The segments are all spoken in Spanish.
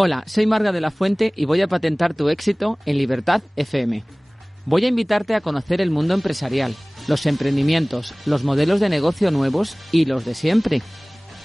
Hola, soy Marga de la Fuente y voy a patentar tu éxito en Libertad FM. Voy a invitarte a conocer el mundo empresarial, los emprendimientos, los modelos de negocio nuevos y los de siempre.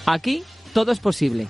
Aquí todo es posible.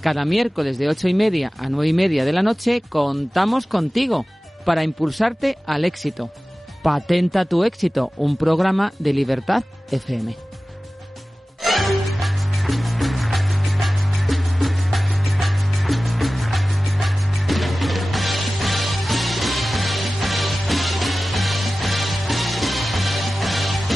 Cada miércoles de ocho y media a nueve y media de la noche contamos contigo para impulsarte al éxito. Patenta tu éxito, un programa de Libertad FM.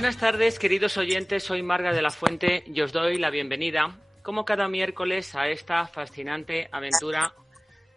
Buenas tardes, queridos oyentes. Soy Marga de la Fuente y os doy la bienvenida, como cada miércoles, a esta fascinante aventura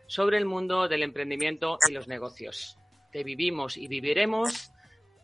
sobre el mundo del emprendimiento y los negocios, que vivimos y viviremos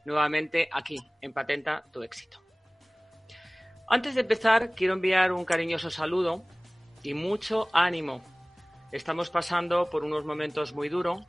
nuevamente aquí, en Patenta tu éxito. Antes de empezar, quiero enviar un cariñoso saludo y mucho ánimo. Estamos pasando por unos momentos muy duros,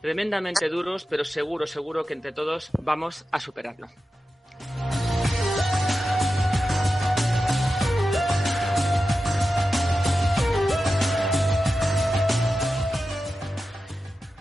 tremendamente duros, pero seguro, seguro que entre todos vamos a superarlo.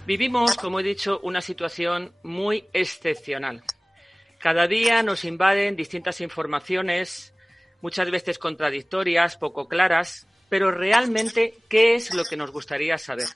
Vivimos, como he dicho, una situación muy excepcional. Cada día nos invaden distintas informaciones, muchas veces contradictorias, poco claras, pero realmente, ¿qué es lo que nos gustaría saber?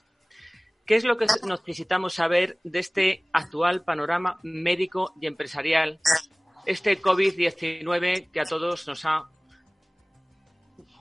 ¿Qué es lo que necesitamos saber de este actual panorama médico y empresarial, este COVID-19 que a todos nos ha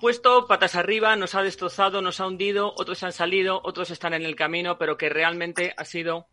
puesto patas arriba, nos ha destrozado, nos ha hundido, otros han salido, otros están en el camino, pero que realmente ha sido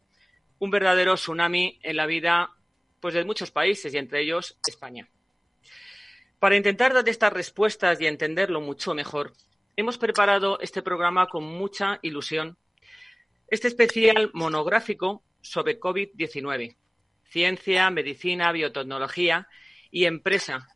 un verdadero tsunami en la vida pues, de muchos países y entre ellos España. Para intentar dar estas respuestas y entenderlo mucho mejor, hemos preparado este programa con mucha ilusión. Este especial monográfico sobre COVID-19, ciencia, medicina, biotecnología y empresa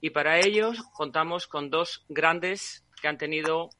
y para ello contamos con dos grandes que han tenido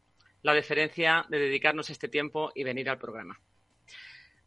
la deferencia de dedicarnos este tiempo y venir al programa.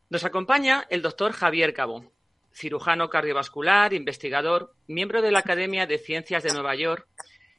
Nos acompaña el doctor Javier Cabo, cirujano cardiovascular, investigador, miembro de la Academia de Ciencias de Nueva York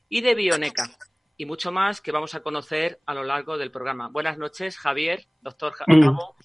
y de Bioneca, y mucho más que vamos a conocer a lo largo del programa. Buenas noches, Javier, doctor mm. Cabo.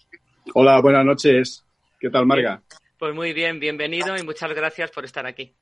Hola, buenas noches. ¿Qué tal, Marga? Pues muy bien, bienvenido y muchas gracias por estar aquí.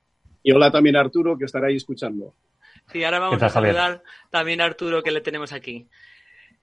Y hola también a Arturo, que estará ahí escuchando. Sí, ahora vamos a saludar también a Arturo, que le tenemos aquí.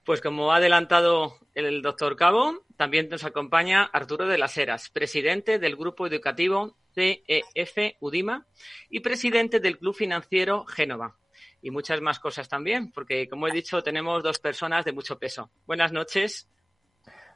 Pues como ha adelantado el doctor Cabo, también nos acompaña Arturo de las Heras, presidente del Grupo Educativo CEF UDIMA y presidente del Club Financiero Génova. Y muchas más cosas también, porque como he dicho, tenemos dos personas de mucho peso. Buenas noches.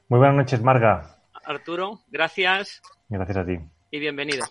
Muy buenas noches, Marga. Arturo, gracias. Gracias a ti. Y bienvenido.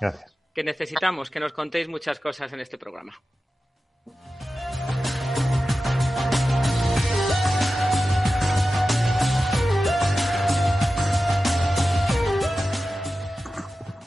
Gracias que necesitamos que nos contéis muchas cosas en este programa.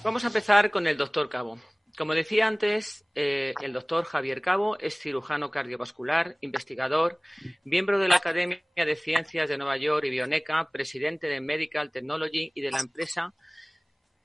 Vamos a empezar con el doctor Cabo. Como decía antes, eh, el doctor Javier Cabo es cirujano cardiovascular, investigador, miembro de la Academia de Ciencias de Nueva York y Bioneca, presidente de Medical Technology y de la empresa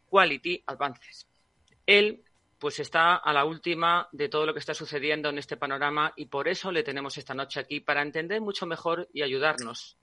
Quality Advances. Él pues está a la última de todo lo que está sucediendo en este panorama y por eso le tenemos esta noche aquí para entender mucho mejor y ayudarnos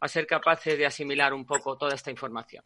a ser capaces de asimilar un poco toda esta información.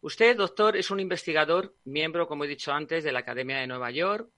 Usted, doctor, es un investigador, miembro, como he dicho antes, de la Academia de Nueva York,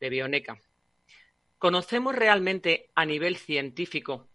de Bioneca. ¿Conocemos realmente a nivel científico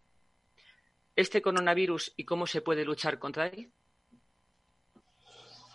este coronavirus y cómo se puede luchar contra él?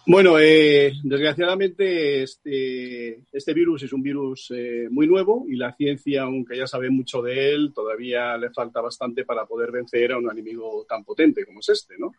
Bueno, eh, desgraciadamente este, este, virus es un virus eh, muy nuevo y la ciencia, aunque ya sabe mucho de él, todavía le falta bastante para poder vencer a un enemigo tan potente como es este, ¿no?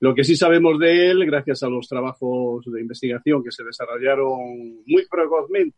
Lo que sí sabemos de él, gracias a los trabajos de investigación que se desarrollaron muy precozmente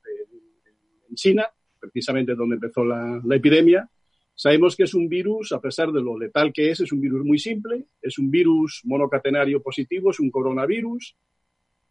China, precisamente donde empezó la, epidemia. Sabemos que es un virus, a pesar de lo letal que es, es un virus muy simple, es un virus monocatenario positivo, es un coronavirus,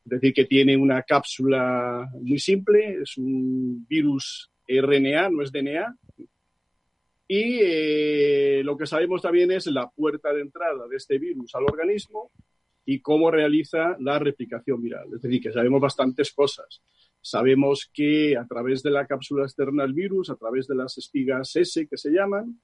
es decir, que tiene una cápsula muy simple, es un virus RNA, no es DNA. Y eh, lo que sabemos también es la puerta de entrada de este virus al organismo y cómo realiza la replicación viral. Es decir, que sabemos bastantes cosas. Sabemos que a través de la cápsula externa del virus, a través de las espigas S que se llaman,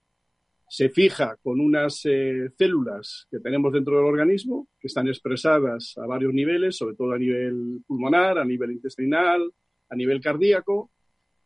se fija con unas eh, células que tenemos dentro del organismo, que están expresadas a varios niveles, sobre todo a nivel pulmonar, a nivel intestinal, a nivel cardíaco,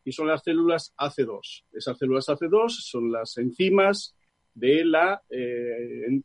y son las células AC2. Esas células AC2 son las enzimas de la, eh,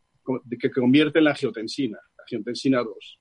que convierten la geotensina angiotensina 2.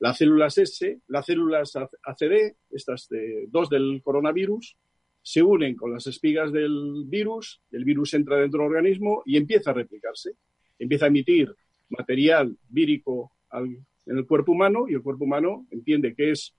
Las células S, las células ACD, estas dos del coronavirus, se unen con las espigas del virus, el virus entra dentro del organismo y empieza a replicarse. Empieza a emitir material vírico en el cuerpo humano y el cuerpo humano entiende que es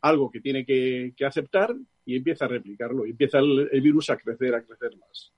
algo que tiene que, aceptar y empieza a replicarlo. Y empieza el, virus a crecer, a crecer más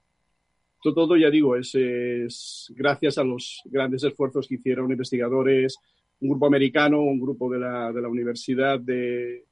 todo, ya digo, es, gracias a los grandes esfuerzos que hicieron investigadores, un grupo americano, un grupo de la, de la Universidad de,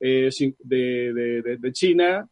eh, de, de, China,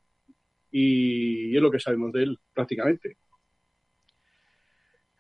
y, es lo que sabemos de él prácticamente.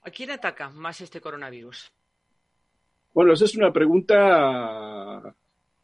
¿A quién ataca más este coronavirus? Bueno, esa es una pregunta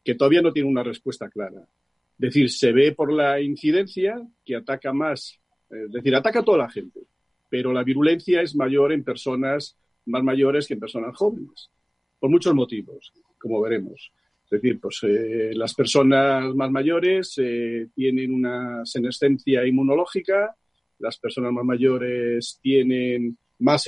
que todavía no tiene una respuesta clara. Es decir, se ve por la incidencia que ataca más es decir, ataca a toda la gente, pero la virulencia es mayor en personas más mayores que en personas jóvenes, por muchos motivos, como veremos. Es decir, pues eh, las personas más mayores eh, tienen una senescencia inmunológica, las personas más mayores tienen más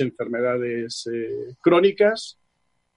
enfermedades eh, crónicas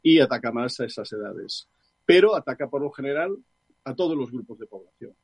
y ataca más a esas edades. Pero ataca por lo general a todos los grupos de población.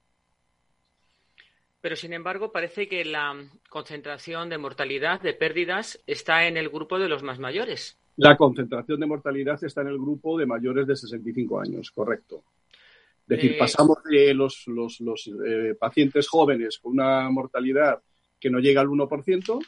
Pero, sin embargo, parece que la concentración de mortalidad, de pérdidas, está en el grupo de los más mayores. La concentración de mortalidad está en el grupo de mayores de 65 años, correcto. Es decir, eh, pasamos de los, eh, pacientes jóvenes con una mortalidad que no llega al 1%,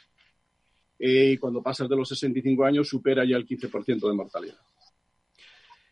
eh, y cuando pasas de los 65 años supera ya el 15% de mortalidad.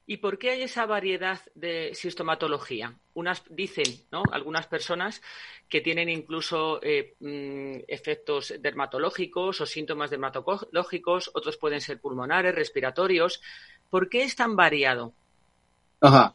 ¿Y por qué hay esa variedad de sintomatología? Unas dicen, ¿no? Algunas personas que tienen incluso eh, mm, efectos dermatológicos o síntomas dermatológicos, otros pueden ser pulmonares, respiratorios. ¿Por qué es tan variado? Ajá.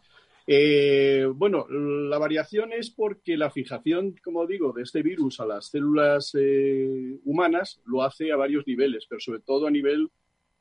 Eh, bueno, la variación es porque la fijación, como digo, de este virus a las células eh, humanas lo hace a varios niveles, pero sobre todo a nivel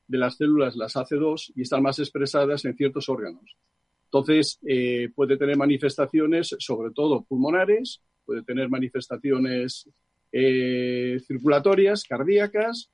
de las células las hace dos y están más expresadas en ciertos órganos. Entonces, eh, puede tener manifestaciones, sobre todo pulmonares, puede tener manifestaciones eh, circulatorias, cardíacas,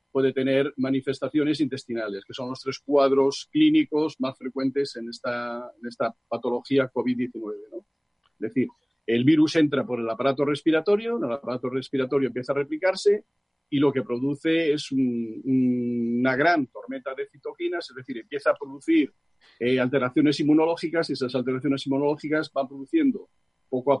puede tener manifestaciones intestinales, que son los tres cuadros clínicos más frecuentes en esta, en esta patología COVID-19. Es decir, el virus entra por el aparato respiratorio, el aparato respiratorio empieza a replicarse y lo que produce es una gran tormenta de citoquinas, es decir, empieza a producir eh, alteraciones inmunológicas y esas alteraciones inmunológicas van produciendo poco a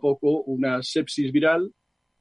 poco una sepsis viral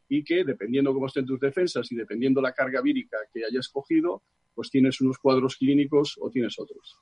y que dependiendo cómo estén tus defensas y dependiendo la carga vírica que hayas cogido, pues tienes unos cuadros clínicos o tienes otros.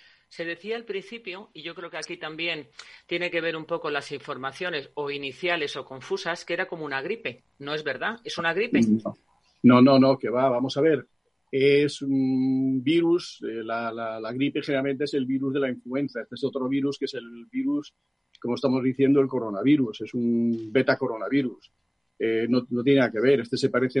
Se decía al principio, y yo creo que aquí también tiene que ver un poco las informaciones o iniciales o confusas, que era como una gripe. ¿No es verdad? ¿Es una gripe? No, no, no, que va, vamos a ver. Es un virus, eh, la, la, gripe generalmente es el virus de la influenza. Este es otro virus que es el virus, como estamos diciendo, el coronavirus. Es un beta coronavirus. Eh, no, no, tiene nada que ver. Este se parece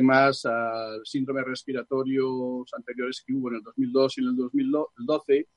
más al síndrome respiratorios anteriores que hubo en el 2002 y en el 2012,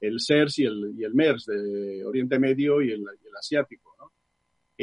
el SERS y el, y el MERS de Oriente Medio y el, el asiático. ¿no?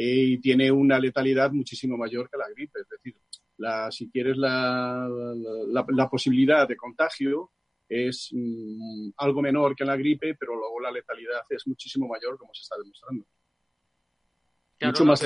Eh, y tiene una letalidad muchísimo mayor que la gripe. Es decir, la, si quieres, la, la, posibilidad de contagio es mm, algo menor que la gripe, pero luego la letalidad es muchísimo mayor, como se está demostrando. Mucho más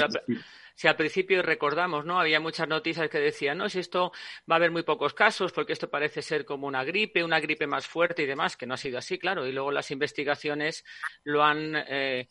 si al principio recordamos, ¿no? Había muchas noticias que decían, no, si esto va a haber muy pocos casos, porque esto parece ser como una gripe, una gripe más fuerte y demás, que no ha sido así, claro. Y luego las investigaciones lo han eh,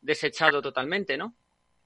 desechado totalmente, ¿no?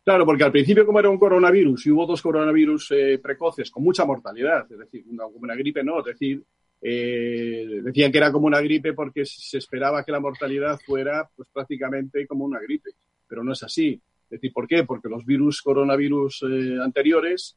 Claro, porque al principio, como era un coronavirus y hubo dos coronavirus eh, precoces con mucha mortalidad, es decir, una, una gripe no, es decir, eh, decían que era como una gripe porque se esperaba que la mortalidad fuera pues prácticamente como una gripe, pero no es así. Es decir, ¿por qué? Porque los virus coronavirus eh, anteriores,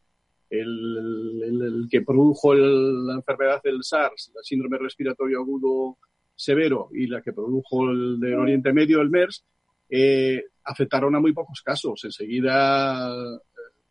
el, que produjo la enfermedad del SARS, el síndrome respiratorio agudo severo, y la que produjo el del Oriente Medio, el MERS, eh, afectaron a muy pocos casos. Enseguida eh,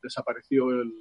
desapareció el,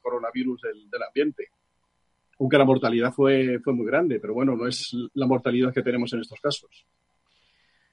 coronavirus del, ambiente. Aunque la mortalidad fue, fue muy grande, pero bueno, no es la mortalidad que tenemos en estos casos.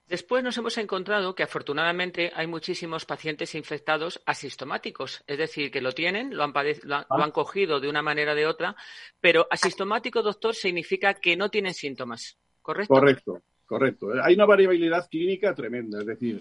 Después nos hemos encontrado que afortunadamente hay muchísimos pacientes infectados asintomáticos, es decir, que lo tienen, lo han, lo han, ah. cogido de una manera o de otra, pero asintomático, doctor, significa que no tienen síntomas, ¿correcto? Correcto, correcto. Hay una variabilidad clínica tremenda, es decir,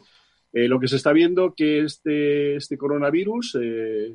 eh, lo que se está viendo que este, este coronavirus eh,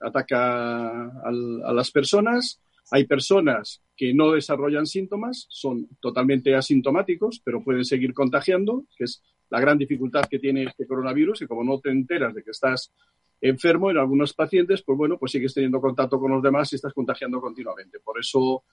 ataca a las personas. Hay personas que no desarrollan síntomas, son totalmente asintomáticos, pero pueden seguir contagiando, que es la gran dificultad que tiene este coronavirus, y como no te enteras de que estás enfermo en algunos pacientes, pues bueno, pues sigues teniendo contacto con los demás y estás contagiando continuamente. Por eso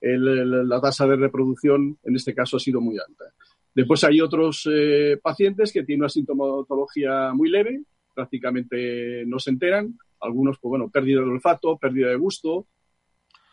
la tasa de reproducción en este caso ha sido muy alta. Después hay otros eh, pacientes que tienen una sintomatología muy leve, prácticamente no se enteran. Algunos, pues bueno, pérdida de olfato, pérdida de gusto,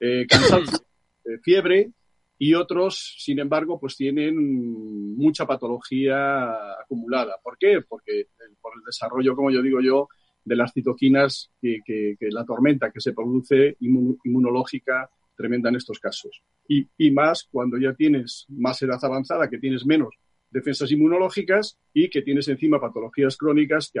eh, cansancio, eh, fiebre. Y otros, sin embargo, pues tienen mucha patología acumulada. ¿Por qué? Porque por el desarrollo, como yo digo yo, de las citoquinas que, la tormenta que se produce inmunológica tremenda en estos casos. Y, y, más cuando ya tienes más edad avanzada, que tienes menos defensas inmunológicas y que tienes encima patologías crónicas que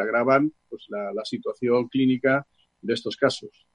agravan pues, la, la situación clínica de estos casos.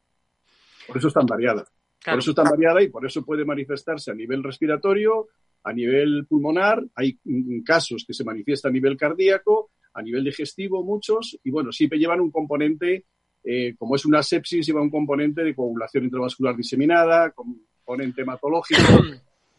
Por eso es tan variada. Por eso es tan variada y por eso puede manifestarse a nivel respiratorio, a nivel pulmonar, hay casos que se manifiestan a nivel cardíaco, a nivel digestivo muchos, y bueno, siempre llevan un componente eh, como es una sepsis, lleva un componente de coagulación intravascular diseminada, componente hematológico,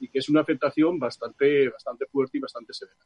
y que es una afectación bastante, bastante fuerte y bastante severa.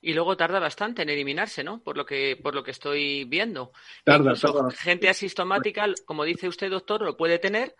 Y luego tarda bastante en eliminarse, ¿no? Por lo que, por lo que estoy viendo. Tarda, Gente asintomática, como dice usted, doctor, lo puede tener,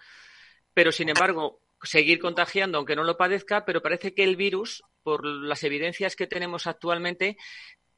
pero sin embargo, seguir contagiando aunque no lo padezca, pero parece que el virus, por las evidencias que tenemos actualmente,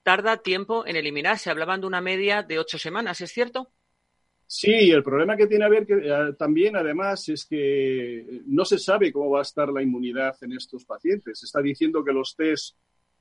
tarda tiempo en eliminarse. Hablaban de una media de ocho semanas, ¿es cierto? Sí, el problema que tiene a ver que, eh, también, además, es que no se sabe cómo va a estar la inmunidad en estos pacientes. Se está diciendo que los test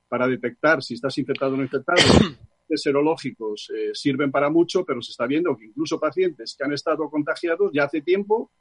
para detectar si estás infectado o no infectado, test serológicos, eh, sirven para mucho, pero se está viendo que incluso pacientes que han estado contagiados ya hace tiempo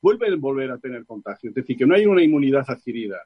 vuelven a volver a tener contagio. Es decir, que no hay una inmunidad adquirida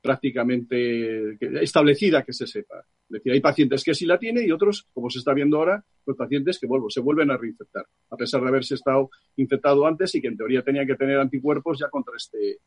prácticamente establecida que se sepa. Es decir, hay pacientes que sí la tienen y otros, como se está viendo ahora, pues pacientes que vuelvo, se vuelven a reinfectar, a pesar de haberse estado infectado antes y que en teoría tenían que tener anticuerpos ya contra este,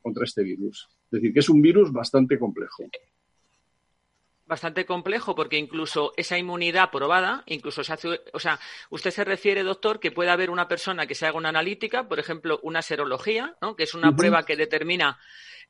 contra este virus. Es decir, que es un virus bastante complejo. Bastante complejo porque incluso esa inmunidad probada, incluso se hace, o sea, usted se refiere, doctor, que puede haber una persona que se haga una analítica, por ejemplo, una serología, ¿no? que es una prueba que determina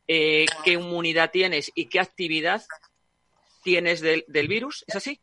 eh, qué inmunidad tienes y qué actividad tienes del, virus. ¿Es así?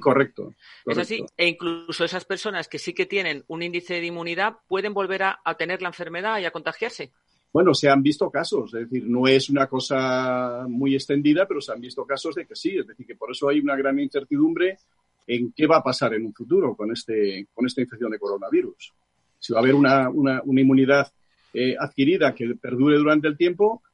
Correcto, Es así. E incluso esas personas que sí que tienen un índice de inmunidad pueden volver a, tener la enfermedad y a contagiarse. Bueno, se han visto casos, es decir, no es una cosa muy extendida, pero se han visto casos de que sí, es decir, que por eso hay una gran incertidumbre en qué va a pasar en un futuro con, este, con esta infección de coronavirus. Si va a haber una, inmunidad eh, adquirida que perdure durante el tiempo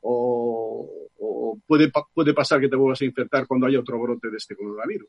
o, puede, puede pasar que te vuelvas a infectar cuando haya otro brote de este coronavirus.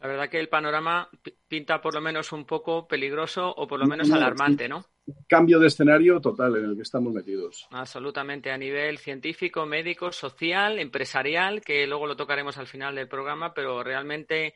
La verdad que el panorama pinta por lo menos un poco peligroso o por lo menos alarmante, ¿no? Cambio de escenario total en el que estamos metidos. Absolutamente, a nivel científico, médico, social, empresarial, que luego lo tocaremos al final del programa, pero realmente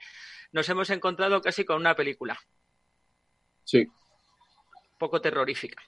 nos hemos encontrado casi con una película. Sí. poco terrorífica.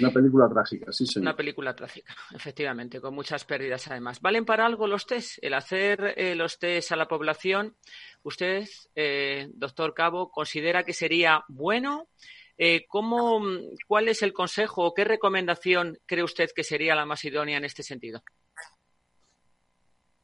Una película trágica, sí, señor. Una película trágica, efectivamente, con muchas pérdidas además. ¿Valen para algo los test? El hacer eh, los test a la población, ¿usted, eh, doctor Cabo, considera que sería bueno? Eh, ¿cómo, ¿Cuál es el consejo o qué recomendación cree usted que sería la más idónea en este sentido?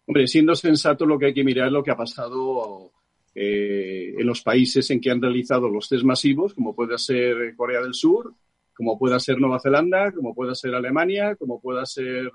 Hombre, siendo sensato, lo que hay que mirar es lo que ha pasado eh, en los países en que han realizado los test masivos, como puede ser Corea del Sur, como pueda ser Nueva Zelanda, como pueda ser Alemania, como pueda ser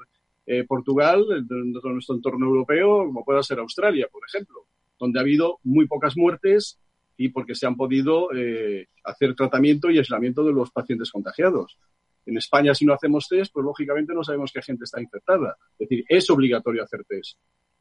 eh, Portugal, dentro de nuestro entorno europeo, como pueda ser Australia, por ejemplo, donde ha habido muy pocas muertes y porque se han podido eh, hacer tratamiento y aislamiento de los pacientes contagiados. En España, si no hacemos test, pues lógicamente no sabemos qué gente está infectada. Es decir, es obligatorio hacer test.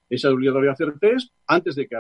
Es obligatorio hacer test antes de que,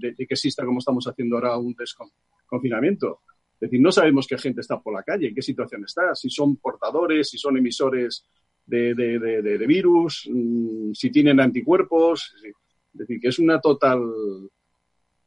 de, que exista, como estamos haciendo ahora, un test con, confinamiento. Es decir, no sabemos qué gente está por la calle, en qué situación está, si son portadores, si son emisores de, de virus, mm, si tienen anticuerpos. Es decir, que es una total,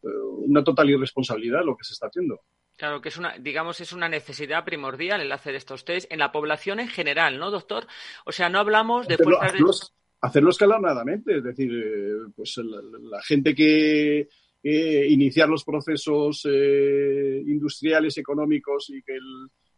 eh, una total irresponsabilidad lo que se está haciendo. Claro, que es una, digamos, es una necesidad primordial el hacer estos test en la población en general, ¿no, doctor? O sea, no hablamos de hacerlo, fuerzas hacerlo, escalonadamente, es decir, eh, pues la, gente que eh, iniciar los procesos eh, industriales, económicos y que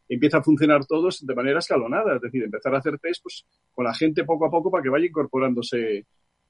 empieza a funcionar todos de manera escalonada, es decir, empezar a hacer test pues, con la gente poco a poco para que vaya incorporándose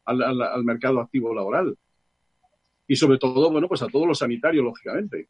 al mercado activo laboral. Y sobre todo, bueno, pues a todos los sanitarios, lógicamente.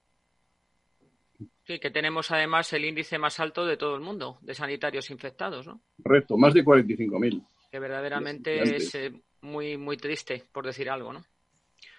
Sí, que tenemos además el índice más alto de todo el mundo de sanitarios infectados, ¿no? Correcto, más de 45.000. Que verdaderamente es eh, muy, muy triste, por decir algo, ¿no?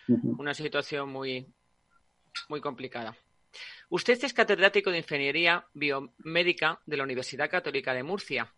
Una situación muy, muy complicada. Usted es catedrático de Ingeniería Biomédica de la Universidad Católica de Murcia,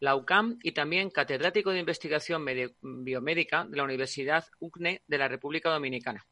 la UCAM, y también catedrático de Investigación Biomédica de la Universidad UCNE de la República Dominicana.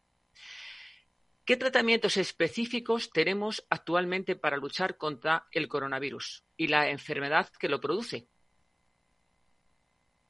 ¿Qué tratamientos específicos tenemos actualmente para luchar contra el coronavirus y la enfermedad que lo produce?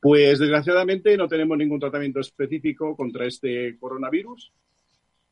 Pues desgraciadamente no tenemos ningún tratamiento específico contra este coronavirus.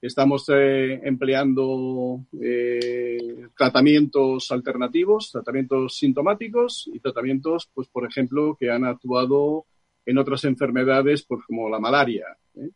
Estamos eh, empleando eh, tratamientos alternativos, tratamientos sintomáticos y tratamientos, pues por ejemplo, que han actuado en otras enfermedades, pues como la malaria. ¿eh?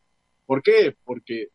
¿Por qué? Porque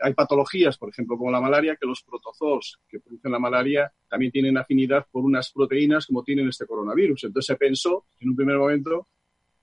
hay patologías, por ejemplo, como la malaria, que los protozoos que producen la malaria también tienen afinidad por unas proteínas como tienen este coronavirus. Entonces se pensó en un primer momento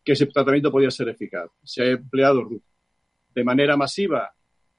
que ese tratamiento podía ser eficaz. Se ha empleado de manera masiva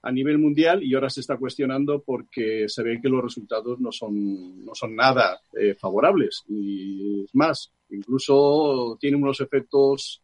a nivel mundial y ahora se está cuestionando porque se ve que los resultados no son, no son nada eh, favorables. Y es más, incluso tiene unos efectos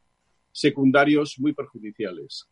secundarios muy perjudiciales.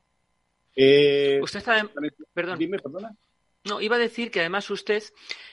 Eh, usted está. Perdón. Dime, perdona. No, iba a decir que además usted,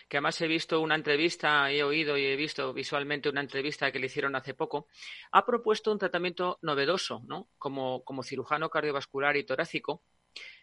que además he visto una entrevista, he oído y he visto visualmente una entrevista que le hicieron hace poco, ha propuesto un tratamiento novedoso, ¿no? Como, como cirujano cardiovascular y torácico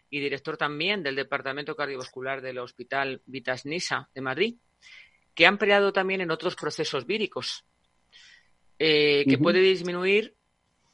y director también del Departamento Cardiovascular del Hospital Vitas Nisa de Madrid, que ha empleado también en otros procesos víricos, eh, que puede disminuir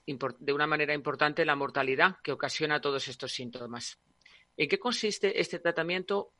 de una manera importante la mortalidad que ocasiona todos estos síntomas. ¿En qué consiste este tratamiento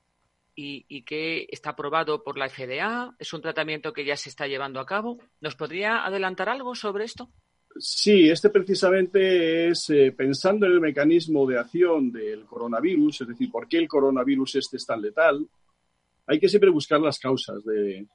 y, qué está aprobado por la FDA? ¿Es un tratamiento que ya se está llevando a cabo? ¿Nos podría adelantar algo sobre esto? Sí, este precisamente es eh, pensando en el mecanismo de acción del coronavirus, es decir, por qué el coronavirus este es tan letal, hay que siempre buscar las causas de,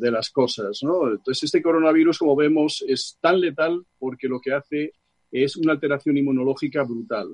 las cosas, ¿no? Entonces, este coronavirus, como vemos, es tan letal porque lo que hace es una alteración inmunológica brutal.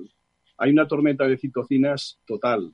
Hay una tormenta de citocinas total.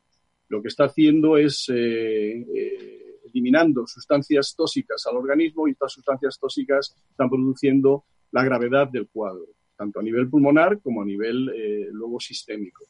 Lo que está haciendo es eh, eh, eliminando sustancias tóxicas al organismo y estas sustancias tóxicas están produciendo la gravedad del cuadro, tanto a nivel pulmonar como a nivel eh, luego sistémico.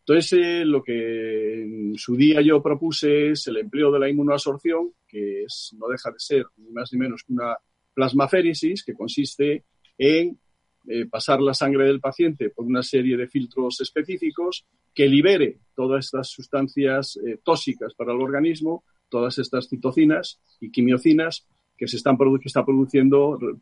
Entonces, eh, lo que en su día yo propuse es el empleo de la inmunoabsorción, que es, no deja de ser ni más ni menos que una plasmaféresis, que consiste en eh, pasar la sangre del paciente por una serie de filtros específicos que libere todas estas sustancias eh, tóxicas para el organismo, todas estas citocinas y quimiocinas que se están está produciendo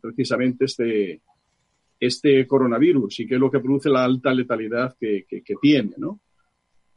precisamente este, este coronavirus y que es lo que produce la alta letalidad que, tiene.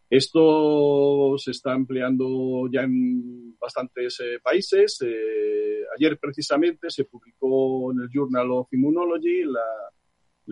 Esto se está empleando ya en bastantes eh, países. Ayer precisamente se publicó en el Journal of Immunology la,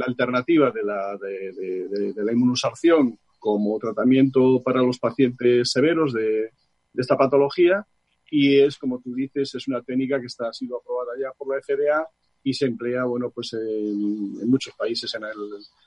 alternativa de la, de, la inmunosarción como tratamiento para los pacientes severos de, esta patología y es, como tú dices, es una técnica que está, ha aprobada ya por la FDA y se emplea, bueno, pues en, muchos países, en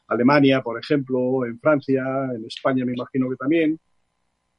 Alemania, por ejemplo, en Francia, en España me imagino que también.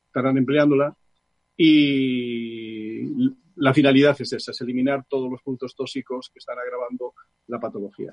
estarán empleándola y la finalidad es esa, es eliminar todos los puntos tóxicos que están agravando la patología.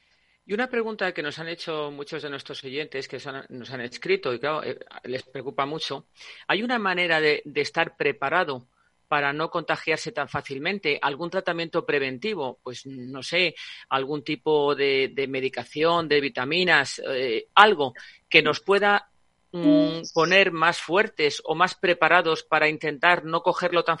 Y una pregunta que nos han hecho muchos de nuestros oyentes que nos han escrito y claro, eh, les preocupa mucho. ¿Hay una manera de, estar preparado para no contagiarse tan fácilmente? ¿Algún tratamiento preventivo? Pues no sé, algún tipo de, medicación, de vitaminas, eh, algo que nos pueda mm, poner más fuertes o más preparados para intentar no cogerlo tan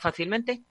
fácilmente?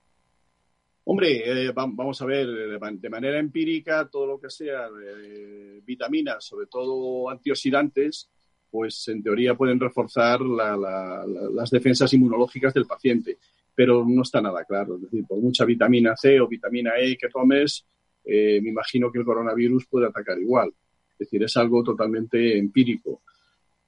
Hombre, eh, vamos a ver, de manera empírica, todo lo que sea eh, vitaminas, sobre todo antioxidantes, pues en teoría pueden reforzar las defensas inmunológicas del paciente, pero no está nada claro. Es decir, por mucha vitamina C o vitamina E que tomes, eh, me imagino que el coronavirus puede atacar igual. Es decir, es algo totalmente empírico.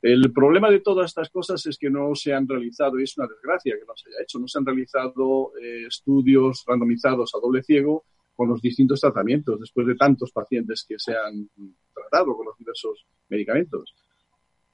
El problema de todas estas cosas es que no se han realizado, y es una desgracia que no se haya hecho, no se han realizado eh, estudios randomizados a doble ciego con los distintos tratamientos, después de tantos pacientes que se han tratado con los diversos medicamentos.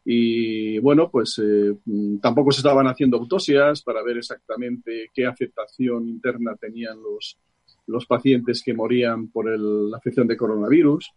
Y bueno, pues eh, tampoco se estaban haciendo autopsias para ver exactamente qué afectación interna tenían los, los pacientes que morían por la afección de coronavirus.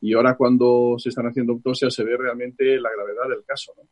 Y ahora cuando se están haciendo autopsias se ve realmente la gravedad del caso. ¿no?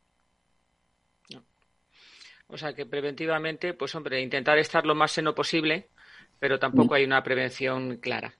O sea que preventivamente, pues hombre, intentar estar lo más seno posible, pero tampoco mm. hay una prevención clara.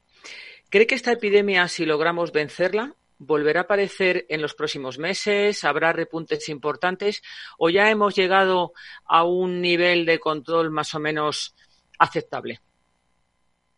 ¿Cree que esta epidemia, si logramos vencerla, volverá a aparecer en los próximos meses? ¿Habrá repuntes importantes? ¿O ya hemos llegado a un nivel de control más o menos aceptable?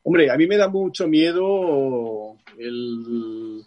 Hombre, a mí me da mucho miedo el,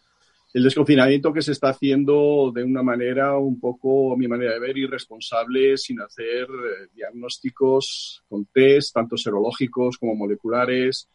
el desconfinamiento que se está haciendo de una manera un poco, a mi manera de ver, irresponsable, sin hacer eh, diagnósticos con test, tanto serológicos como moleculares,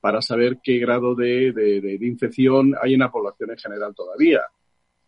para saber qué grado de, infección hay en la población en general todavía.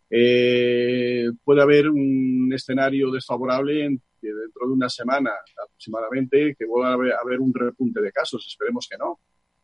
Eh, puede haber un escenario desfavorable en dentro de una semana aproximadamente que vuelva a haber un repunte de casos, esperemos que no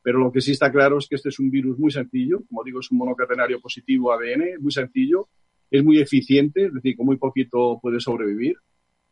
pero lo que sí está claro es que este es un virus muy sencillo, como digo, es un monocatenario positivo ADN, muy sencillo, es muy eficiente, es decir, con muy poquito puede sobrevivir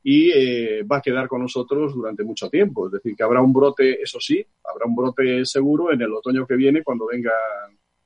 y eh, va a quedar con nosotros durante mucho tiempo. Es decir, que habrá un brote, eso sí, habrá un brote seguro en el otoño que viene cuando venga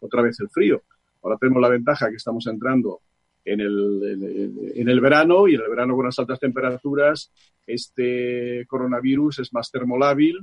otra vez el frío. Ahora tenemos la ventaja que estamos entrando en el, en el verano y en el verano con las altas temperaturas este coronavirus es más termolábil,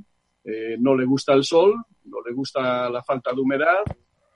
eh, no le gusta el sol, no le gusta la falta de humedad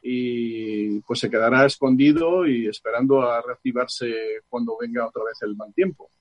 y pues se quedará escondido y esperando a reactivarse cuando venga otra vez el mal tiempo.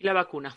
¿Y la vacuna?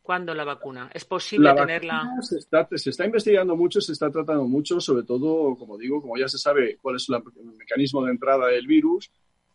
¿Cuándo la vacuna? ¿Es posible tenerla? Se está, se está, investigando mucho, se está tratando mucho, sobre todo, como digo, como ya se sabe cuál es el mecanismo de entrada del virus,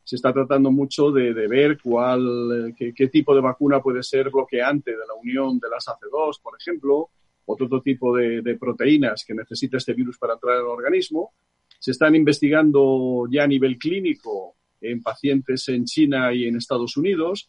se está tratando mucho de, ver cuál, qué, tipo de vacuna puede ser bloqueante de la unión de las AC2, por ejemplo, otro tipo de, proteínas que necesita este virus para entrar en el organismo. Se están investigando ya a nivel clínico en pacientes en China y en Estados Unidos,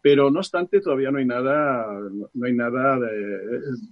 pero no obstante todavía no hay nada, no hay nada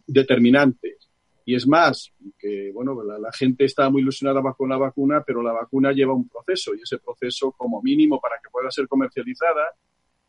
determinante. Y es más, que bueno, la, gente está muy ilusionada con la vacuna, pero la vacuna lleva un proceso y ese proceso, como mínimo, para que pueda ser comercializada,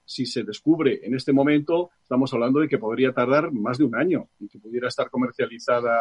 si se descubre en este momento, estamos hablando de que podría tardar más de un año y que pudiera estar comercializada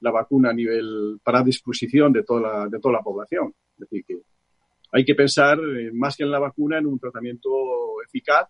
la vacuna a nivel para disposición de toda la, de toda la población. Es decir, que hay que pensar eh, más que en la vacuna en un tratamiento eficaz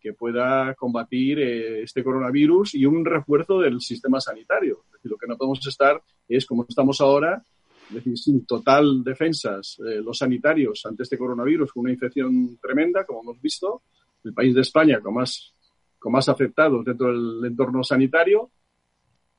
que pueda combatir eh, este coronavirus y un refuerzo del sistema sanitario. Decir, lo que no podemos estar es como estamos ahora, es decir, sin total defensas eh, los sanitarios ante este coronavirus, con una infección tremenda, como hemos visto, el país de España con más, con más afectados dentro del entorno sanitario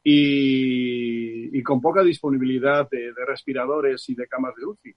y, con poca disponibilidad de, respiradores y de camas de UCI.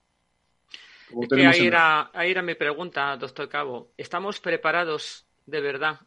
ahí, era, ahí era mi pregunta, doctor Cabo. ¿Estamos preparados de verdad,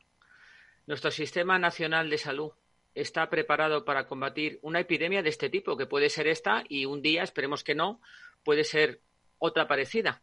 nuestro sistema nacional de salud está preparado para combatir una epidemia de este tipo, que puede ser esta y un día, esperemos que no, puede ser otra parecida.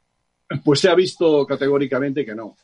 Pues se ha visto categóricamente que no.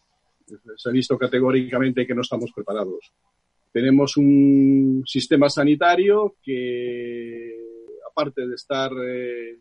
Se ha visto categóricamente que no estamos preparados. Tenemos un sistema sanitario que, aparte de estar eh,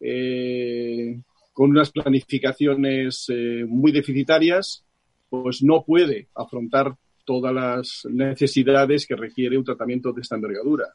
eh, con unas planificaciones eh, muy deficitarias, pues no puede afrontar todas las necesidades que requiere un tratamiento de esta envergadura.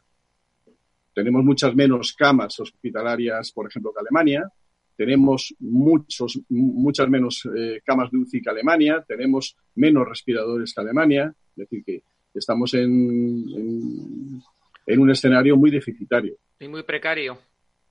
Tenemos muchas menos camas hospitalarias, por ejemplo, que Alemania. Tenemos muchos, muchas menos eh, camas de UCI que Alemania. Tenemos menos respiradores que Alemania. Es decir, que estamos en, en un escenario muy deficitario. Y muy precario.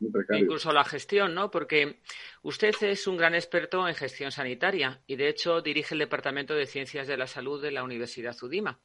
Incluso la gestión, ¿no? Porque usted es un gran experto en gestión sanitaria y, de hecho, dirige el Departamento de Ciencias de la Salud de la Universidad Udima.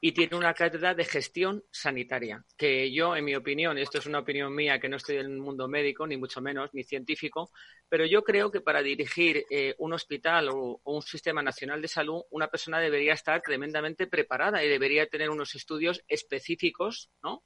Y tiene una cátedra de gestión sanitaria, que yo, en mi opinión, esto es una opinión mía, que no estoy en el mundo médico, ni mucho menos, ni científico, pero yo creo que para dirigir eh, un hospital o, un sistema nacional de salud, una persona debería estar tremendamente preparada y debería tener unos estudios específicos, ¿no?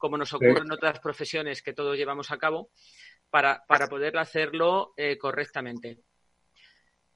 Como nos ocurre en otras profesiones que todos llevamos a cabo, para, para poder hacerlo eh, correctamente.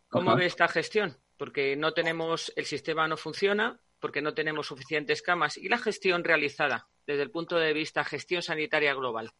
¿Cómo ve esta gestión? Porque no tenemos, el sistema no funciona, porque no tenemos suficientes camas. ¿Y la gestión realizada desde el punto de vista gestión sanitaria global?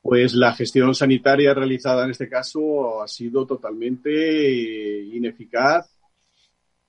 Pues la gestión sanitaria realizada en este caso ha sido totalmente eh, ineficaz,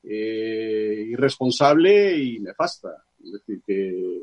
eh, irresponsable y nefasta. Es decir, que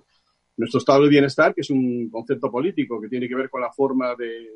nuestro estado de bienestar, que es un concepto político que tiene que ver con la forma de,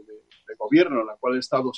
gobierno en la cual el Estado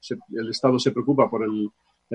se, el Estado se preocupa por el,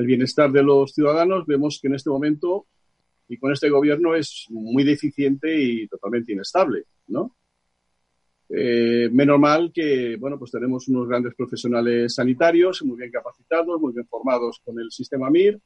bienestar de los ciudadanos, vemos que en este momento y con este gobierno es muy deficiente y totalmente inestable, ¿no? Eh, menos mal que, bueno, pues tenemos unos grandes profesionales sanitarios muy bien capacitados, muy bien formados con el sistema MIR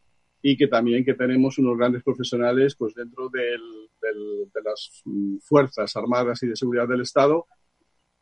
y que también que tenemos unos grandes profesionales pues dentro del, de las Fuerzas Armadas y de Seguridad del Estado,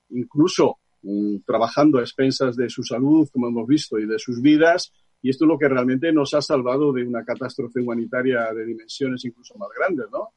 incluso mm, trabajando a expensas de su salud, como hemos visto, y de sus vidas, y esto es lo que realmente nos ha salvado de una catástrofe humanitaria de dimensiones incluso más grandes, ¿no?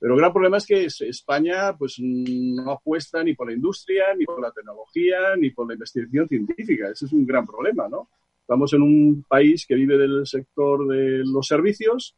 Pero el gran problema es que España pues, no apuesta ni por la industria, ni por la tecnología, ni por la investigación científica. Ese es un gran problema, ¿no? Estamos en un país que vive del sector de los servicios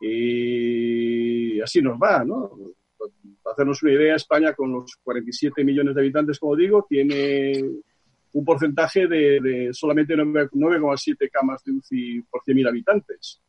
y así nos va, ¿no? Para hacernos una idea, España con los 47 millones de habitantes, como digo, tiene un porcentaje de, solamente 9,7 camas de UCI por 100.000 habitantes.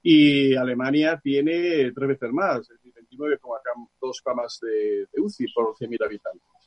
Y Alemania tiene tres veces más, es decir, 29,2 camas de, de UCI por 100.000 habitantes.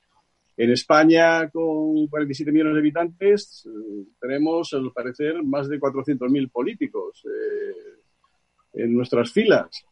En España, con 47 millones de habitantes, eh, tenemos, al parecer, más de 400.000 políticos eh, en nuestras filas,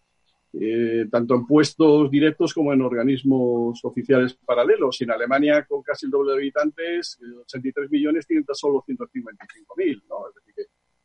eh, tanto en puestos directos como en organismos oficiales paralelos. Y en Alemania, con casi el doble de habitantes, 83 millones, tienen tan solo 155.000, ¿no?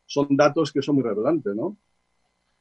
Son datos que son muy relevantes, ¿no?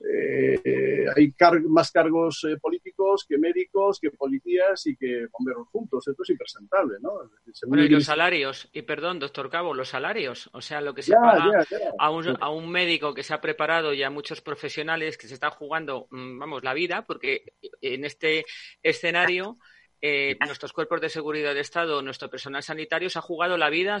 Eh, hay más cargos eh, políticos que médicos, que policías y que bomberos juntos. Esto es impresentable, ¿no? bueno, y los salarios, y perdón, doctor Cabo, los salarios, o sea, lo que se paga A, un, a un médico que se ha preparado y a muchos profesionales que se están jugando, mm, vamos, la vida, porque en este escenario... Eh, nuestros cuerpos de seguridad de Estado, nuestro personal sanitario se ha jugado la vida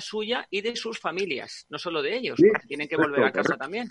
suya y de sus familias, no solo de ellos, tienen que volver a casa también.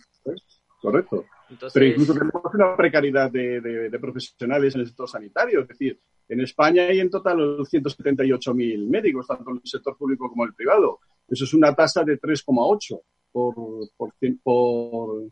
Correcto. Pero incluso tenemos una precariedad de, profesionales en el sector sanitario. Es decir, en España hay en total 178.000 médicos, tanto en el sector público como en el privado. Eso es una tasa de 3,8 por, por, por,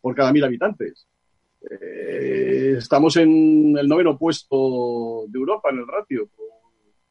por, cada mil habitantes. Eh, estamos en el noveno puesto de Europa en el ratio por,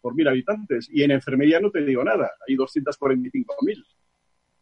por mil habitantes. Y en enfermería no te digo nada, hay 245.000.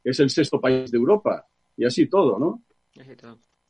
Es el sexto país de Europa. Y así todo, ¿no?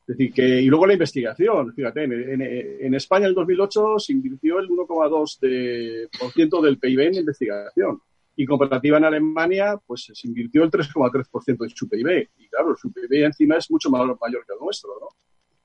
Es decir, que, y luego la investigación, fíjate, en, en, España en el 2008 se invirtió el 1,2% del PIB en investigación. Y comparativa en Alemania, pues se invirtió el 3,3% en su PIB. Y claro, su PIB encima es mucho mayor, mayor que el nuestro, ¿no?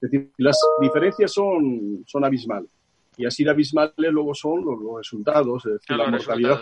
Es decir, las diferencias son, son abismales. Y así de abismales luego son los, resultados, es decir, la mortalidad.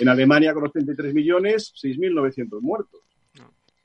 En Alemania con 83 millones, 6.900 muertos.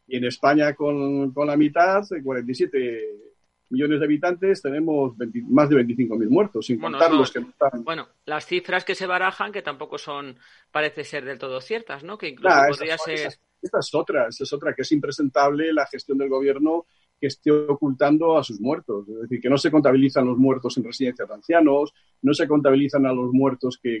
Y en España, con, con la mitad, 47 millones de habitantes, tenemos más de 25.000 muertos, sin contar los que no están. Bueno, las cifras que se barajan, que tampoco son, parece ser del todo ciertas, ¿no? Que incluso podría ser. esta es otra, esta es otra, que es impresentable la gestión del gobierno que esté ocultando a sus muertos. Es decir, que no se contabilizan los muertos en residencias de ancianos, no se contabilizan a los muertos que,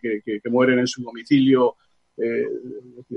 que, que, mueren en su domicilio. Eh,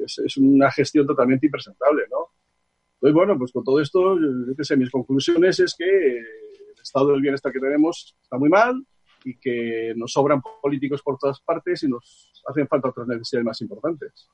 es, es, una gestión totalmente impresentable, ¿no? Entonces, bueno, pues con todo esto, yo qué sé, mis conclusiones es que el estado del bienestar que tenemos está muy mal y que nos sobran políticos por todas partes y nos hacen falta otras necesidades más importantes.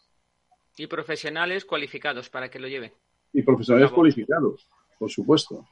Y profesionales cualificados para que lo lleven. Y profesionales cualificados, por supuesto.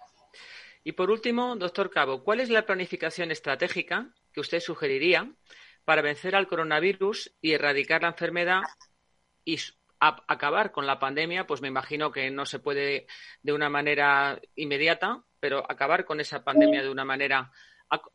Y por último, doctor Cabo, ¿cuál es la planificación estratégica que usted sugeriría para vencer al coronavirus y erradicar la enfermedad y acabar con la pandemia, pues me imagino que no se puede de una manera inmediata, pero acabar con esa pandemia de una manera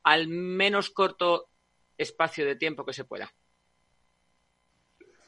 al menos corto espacio de tiempo que se pueda.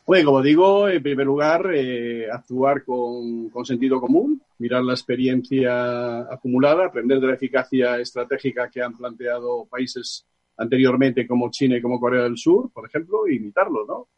Bueno, como digo, en primer lugar, eh, actuar con, con, sentido común, mirar la experiencia acumulada, aprender de la eficacia estratégica que han planteado países anteriormente como China y como Corea del Sur, por ejemplo, e imitarlo, ¿no?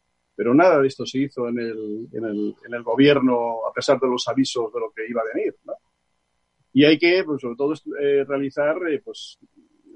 Pero nada de esto se hizo en el, en el, en el gobierno a pesar de los avisos de lo que iba a venir, ¿no? Y hay que, pues, sobre todo, eh, realizar eh, pues,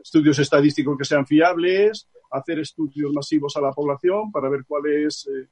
estudios estadísticos que sean fiables, hacer estudios masivos a la población para ver cuál es eh,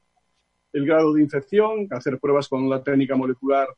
el grado de infección, hacer pruebas con la técnica molecular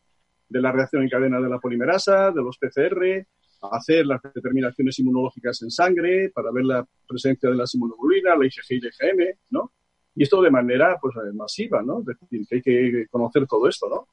de la reacción en cadena de la polimerasa, de los PCR, hacer las determinaciones inmunológicas en sangre para ver la presencia de las inmunoglobulinas, la IgG y la IgM, ¿no? Y esto de manera pues, masiva, ¿no? Es decir, que hay que conocer todo esto, ¿no?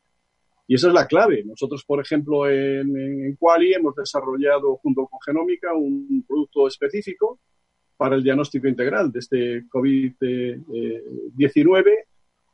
Y esa es la clave. Nosotros, por ejemplo, en, en Quali hemos desarrollado junto con Genómica un producto específico para el diagnóstico integral de este COVID-19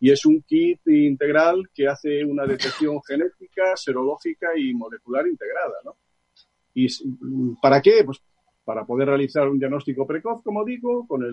y es un kit integral que hace una detección genética, serológica y molecular integrada, ¿no? ¿Y para qué? Pues para poder realizar un diagnóstico precoz, como digo, con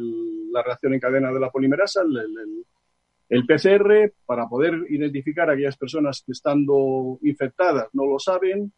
la reacción en cadena de la polimerasa, el, PCR, para poder identificar a aquellas personas que estando infectadas no lo saben,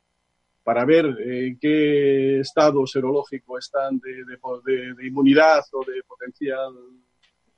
para ver en qué estado serológico están de, inmunidad o de potencial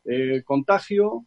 eh, contagio,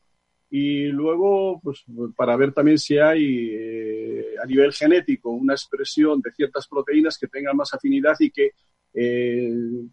y luego pues, para ver también si hay eh, a nivel genético una expresión de ciertas proteínas que tengan más afinidad y que, eh,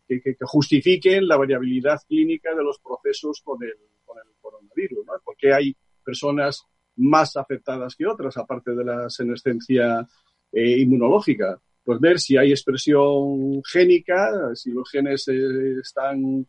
que, justifiquen la variabilidad clínica de los procesos con el, con el coronavirus, ¿no? porque hay personas más afectadas que otras, aparte de la senescencia eh, inmunológica. Pues ver si hay expresión génica, si los genes están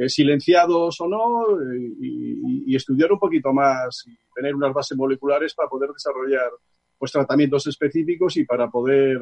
eh, silenciados o no, eh, y, estudiar un poquito más y tener unas bases moleculares para poder desarrollar pues, tratamientos específicos y para poder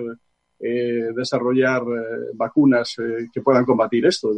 eh, desarrollar vacunas que puedan combatir esto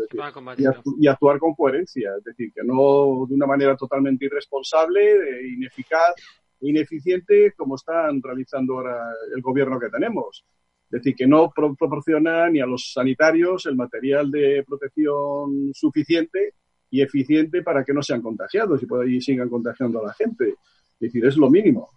y, actuar con coherencia, es decir, que no de una manera totalmente irresponsable, ineficaz, ineficiente como están realizando ahora el gobierno que tenemos. Es decir, que no proporciona ni a los sanitarios el material de protección suficiente y eficiente para que no sean contagiados y, y sigan contagiando a la gente. Es decir, es lo mínimo.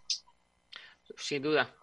Sin duda.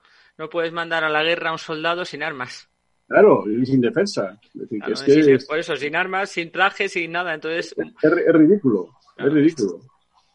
No puedes mandar a la guerra a un soldado sin armas. Claro, y sin defensa. Es decir, por eso, sin armas, sin traje, sin nada. Entonces. Es, ridículo. es ridículo.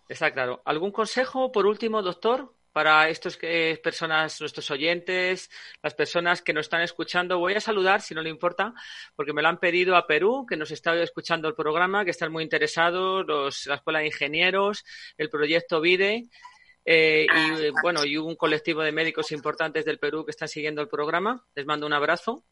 Está claro. ¿Algún consejo, por último, doctor? para estos que, personas, nuestros oyentes, las personas que nos están escuchando. Voy a saludar, si no le importa, porque me lo han pedido a Perú, que nos está escuchando el programa, que están muy interesados, los, la Escuela de Ingenieros, el proyecto VIDE. Eh, y bueno, y un colectivo de médicos importantes del Perú que están siguiendo el programa. Les mando un abrazo.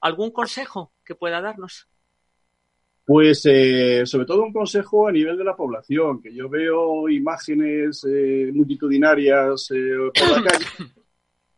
¿Algún consejo que pueda darnos? Pues eh, sobre todo un consejo a nivel de la población, que yo veo imágenes eh, multitudinarias eh, por la calle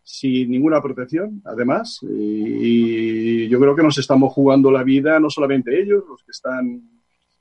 sin ninguna protección, además, y yo creo que nos estamos jugando la vida, no solamente ellos, los que están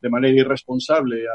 de manera irresponsable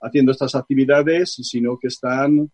haciendo estas actividades, sino que están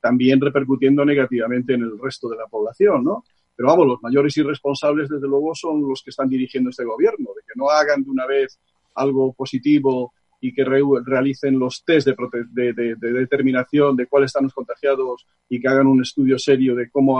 también repercutiendo negativamente en el resto de la población, ¿no? Pero vamos, los mayores irresponsables, desde luego, son los que están dirigiendo este gobierno, de que no hagan de una vez algo positivo y que realicen los test de, de, determinación de cuáles están los contagiados y que hagan un estudio serio de cómo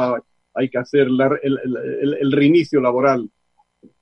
hay que hacer el, reinicio laboral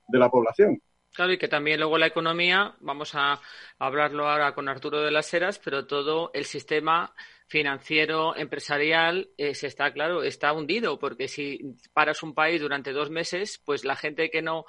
de la población. Claro, y que también luego la economía, vamos a hablarlo ahora con Arturo de las Heras, pero todo el sistema financiero, empresarial, eh, se está, claro, está hundido, porque si paras un país durante dos meses, pues la gente que no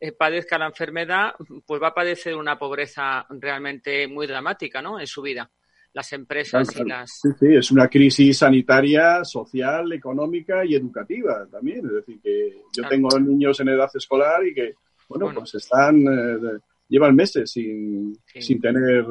eh, padezca la enfermedad, pues va a padecer una pobreza realmente muy dramática, ¿no? En su vida. las empresas y las... Sí, sí, es una crisis sanitaria, social, económica y educativa también. Es decir, que yo tengo niños en edad escolar y que, bueno, pues están, eh, llevan meses sin, sin tener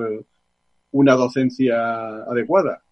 una docencia adecuada.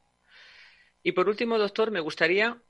Y por último, doctor, me gustaría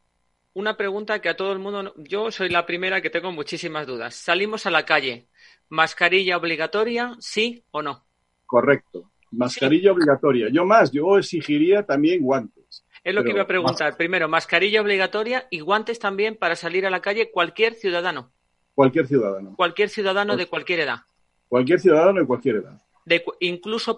una pregunta que a todo el mundo, yo soy la primera que tengo muchísimas dudas. Salimos a la calle, mascarilla obligatoria, sí o no? Correcto, mascarilla obligatoria. Yo más, yo exigiría también guantes. Es lo que iba a preguntar. Primero, mascarilla obligatoria y guantes también para salir a la calle cualquier ciudadano. Cualquier ciudadano. Cualquier ciudadano de cualquier edad. Cualquier ciudadano de cualquier edad de incluso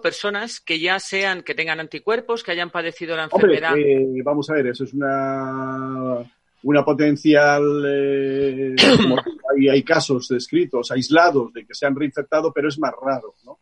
personas que ya sean, que tengan anticuerpos, que hayan padecido la enfermedad. Eh, vamos a ver, eso es una, una potencial. Eh, hay, casos descritos, aislados, de que se han reinfectado, pero es más raro, ¿no?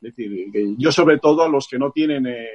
Es decir, yo sobre todo a los que no tienen eh,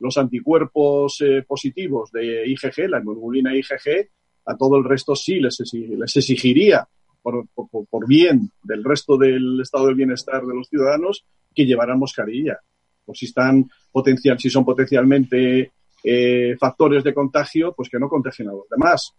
los anticuerpos positivos de IgG, la hemoglobina IgG, a todo el resto sí les, les exigiría por, por, bien del resto del estado del bienestar de los ciudadanos que llevarán mascarilla. O si están potencial, si son potencialmente eh, factores de contagio, pues que no contagien a los demás.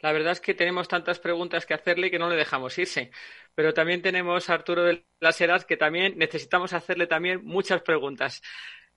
La verdad es que tenemos tantas preguntas que hacerle que no le dejamos irse. Pero también tenemos a Arturo de las Heras que también necesitamos hacerle también muchas preguntas.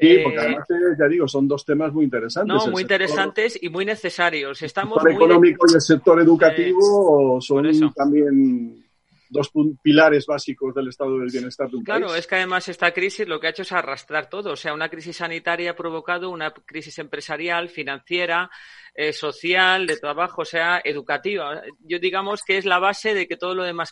Sí, porque eh, además, eh, ya digo, son dos temas muy interesantes. No, muy interesantes y muy necesarios. Estamos el sector económico y el sector educativo son también dos pilares básicos del estado del bienestar de un país. Claro, es que además esta crisis lo que ha hecho es arrastrar todo. O sea, una crisis sanitaria ha provocado una crisis empresarial, financiera, eh, social, de trabajo, o sea, educativa. Yo digamos que es la base de que todo lo demás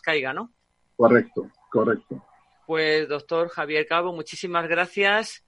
caiga, ¿no? Correcto, correcto. Pues, doctor Javier Cabo, muchísimas gracias.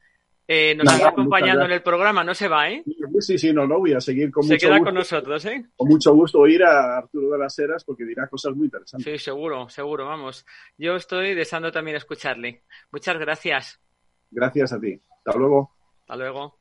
Eh, nos sigue acompañando en el programa, no se va, ¿eh? Sí, sí, no, no, voy a seguir con se mucho queda con nosotros, ¿eh? Con mucho gusto oír a Arturo de las Heras porque dirá cosas muy interesantes. Sí, seguro, seguro, vamos. Yo estoy deseando también escucharle. Muchas gracias. Gracias a ti. Hasta luego. Hasta luego.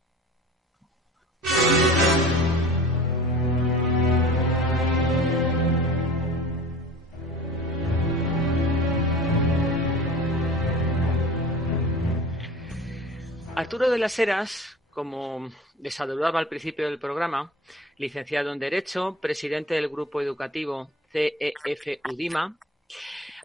Arturo de las Heras, como les saludaba al principio del programa, licenciado en Derecho, presidente del grupo educativo CEF UDIMA,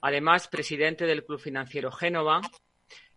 además presidente del Club Financiero Génova,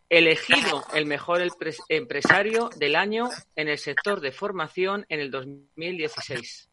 elegido el mejor empresario del año en el sector de formación en el 2016.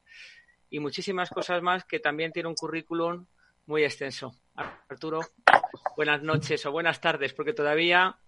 Y muchísimas cosas más que también tiene un currículum muy extenso. Arturo, buenas noches o buenas tardes, porque todavía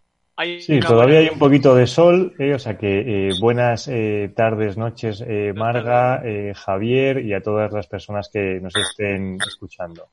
sí, todavía hay un poquito de sol, eh, o sea que eh, buenas eh, tardes, noches, Marga, Javier y a todas las personas que nos estén escuchando.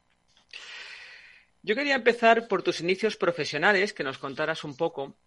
Yo quería empezar por tus inicios profesionales, que nos contaras un poco.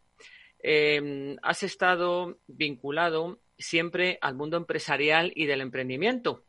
Em, has estado vinculado siempre al mundo empresarial y del emprendimiento.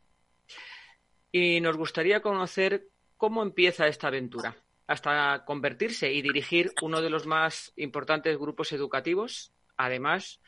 Y nos gustaría conocer cómo empieza esta aventura hasta convertirse y dirigir uno de los más importantes grupos educativos, además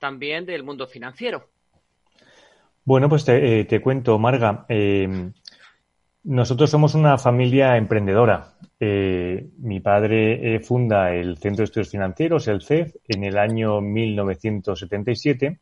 también del mundo financiero. Bueno, pues te, eh, cuento, Marga. Eh, nosotros somos una familia emprendedora. Eh, mi padre funda el Centro de Estudios Financieros, el CEF, en el año 1977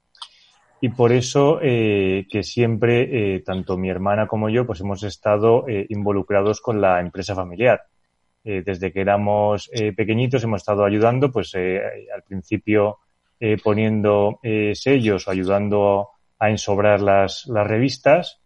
y por eso que siempre, tanto mi hermana como yo, pues hemos estado involucrados con la empresa familiar. Eh, desde que éramos eh, pequeñitos hemos estado ayudando, pues eh, al principio poniendo sellos o ayudando a ensobrar las, revistas.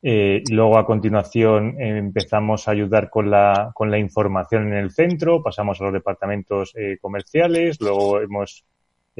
luego a continuación empezamos a ayudar con la, con la información en el centro, pasamos a los departamentos comerciales, luego hemos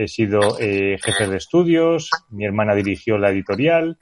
sido jefe de estudios, mi hermana dirigió la editorial,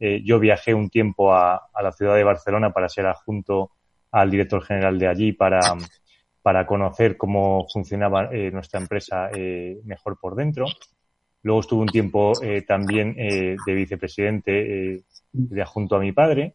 yo viajé un tiempo a, a la ciudad de Barcelona para ser adjunto al director general de allí para, para conocer cómo funcionaba eh, nuestra empresa eh, mejor por dentro. Luego estuve un tiempo eh, también de vicepresidente de junto a mi padre.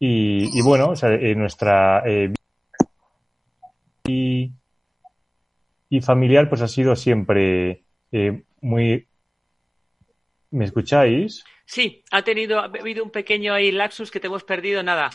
Y, bueno, nuestra y, y, familiar pues ha sido siempre muy... ¿Me escucháis? Sí, ha tenido, ha habido un pequeño ahí laxus que te hemos perdido. Nada.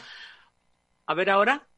A ver ahora.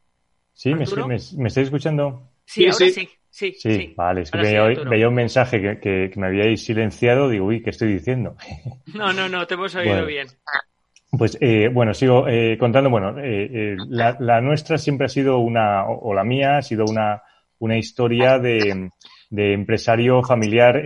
Sí, me, me, estáis escuchando? Sí, ahora sí. Sí, sí, vale. Es que veía, un mensaje que, me habíais silenciado. Digo, uy, ¿qué estoy diciendo? No, no, no, te hemos oído bien. Pues eh, bueno, sigo eh, contando. Bueno, eh, la, nuestra siempre ha sido una, o, la mía ha sido una, una historia de, de empresario familiar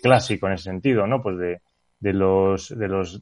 clásico en ese sentido, ¿no? Pues de, de los, de los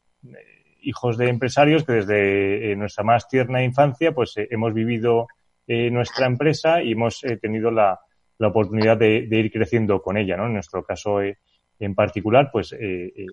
hijos de empresarios que desde nuestra más tierna infancia, pues hemos vivido nuestra empresa y hemos tenido la, la oportunidad de, ir creciendo con ella, ¿no? En nuestro caso eh, en particular, pues eh, eh,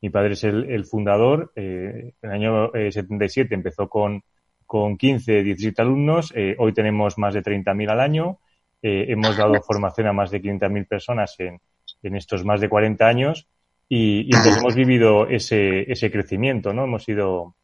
mi padre es el, fundador. en el año 77 empezó con, con 15, 17 alumnos. hoy tenemos más de 30.000 al año. hemos dado formación a más de 500.000 personas en, en estos más de 40 años. Y, y entonces hemos vivido ese, ese crecimiento, ¿no? Hemos ido,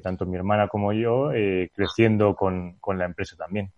tanto mi hermana como yo, creciendo con, con la empresa también.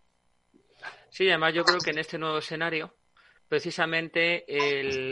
Sí, además yo creo que en este nuevo escenario precisamente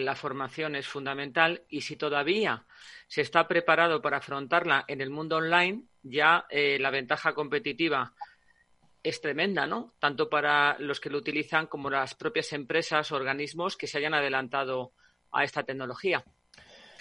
la formación es fundamental y si todavía se está preparado para afrontarla en el mundo online, ya eh, la ventaja competitiva es tremenda, ¿no? Tanto para los que lo utilizan como las propias empresas o organismos que se hayan adelantado a esta tecnología.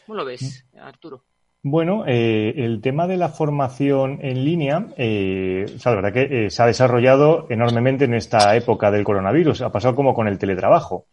¿Cómo lo ves, Arturo? Bueno, eh, el tema de la formación en línea, eh, o sea, la verdad que eh, se ha desarrollado enormemente en esta época del coronavirus. Ha pasado como con el teletrabajo.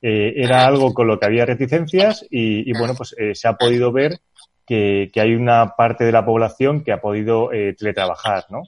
Eh, era algo con lo que había reticencias y, bueno, pues eh, se ha podido ver que, que, hay una parte de la población que ha podido teletrabajar, ¿no?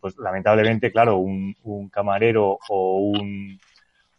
pues lamentablemente, claro, un, un camarero o un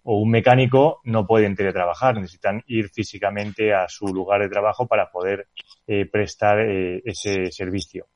o un mecánico no pueden teletrabajar, necesitan ir físicamente a su lugar de trabajo para poder eh, prestar eh, ese servicio.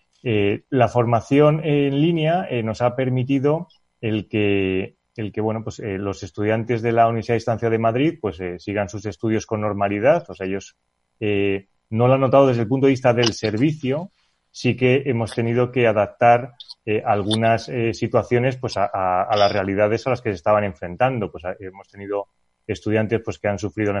Eh, la formación en línea nos ha permitido el que, el que bueno, pues, los estudiantes de la Universidad de Distancia de Madrid pues, sigan sus estudios con normalidad. O sea, ellos no lo han notado desde el punto de vista del servicio, sí que hemos tenido que adaptar eh, algunas eh, situaciones pues a, las realidades a las que se estaban enfrentando. Pues hemos tenido estudiantes pues que han sufrido la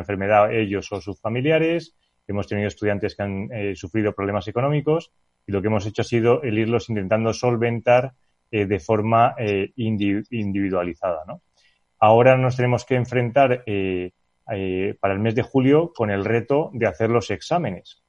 enfermedad ellos o sus familiares, hemos tenido estudiantes que han eh, sufrido problemas económicos y lo que hemos hecho ha sido el irlos intentando solventar de forma individualizada. ¿no? Ahora nos tenemos que enfrentar para el mes de julio con el reto de hacer los exámenes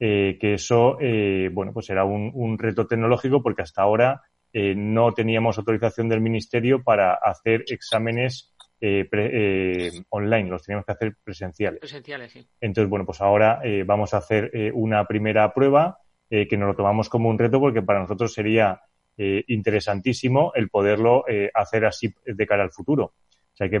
eh, que eso, eh, bueno, pues era un, reto tecnológico porque hasta ahora eh, no teníamos autorización del Ministerio para hacer exámenes online, los teníamos que hacer presenciales. Presenciales, sí. Entonces, bueno, pues ahora vamos a hacer una primera prueba que nos lo tomamos como un reto porque para nosotros sería interesantísimo el poderlo hacer así de cara al futuro. O sea, hay que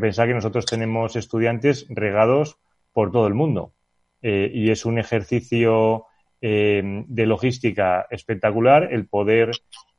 pensar que nosotros tenemos estudiantes regados por todo el mundo. Eh, y es un ejercicio eh, de logística espectacular el poder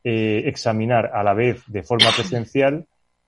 eh, examinar a la vez de forma presencial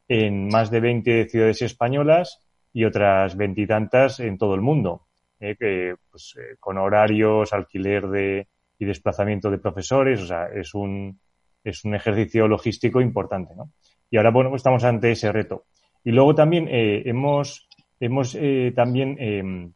en más de 20 ciudades españolas y otras veintitantas en todo el mundo, pues, con horarios, alquiler de, y desplazamiento de profesores, o sea, es un, es un ejercicio logístico importante, ¿no? Y ahora, bueno, pues estamos ante ese reto. Y luego también hemos, hemos también em,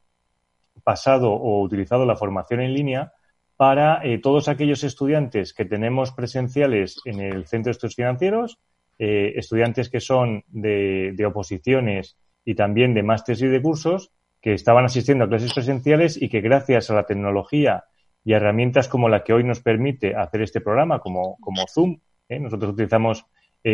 pasado o utilizado la formación en línea para eh, todos aquellos estudiantes que tenemos presenciales en el Centro de Estudios Financieros, eh, estudiantes que son de, oposiciones y también de másteres y de cursos, que estaban asistiendo a clases presenciales y que gracias a la tecnología y herramientas como la que hoy nos permite hacer este programa, como, Zoom, ¿eh? nosotros utilizamos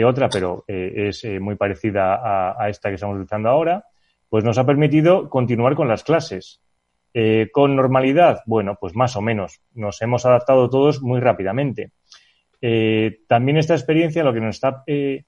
otra, pero es muy parecida a esta que estamos utilizando ahora, pues nos ha permitido continuar con las clases. Eh, ¿Con normalidad? Bueno, pues más o menos. Nos hemos adaptado todos muy rápidamente. Eh, también esta experiencia lo que nos está eh,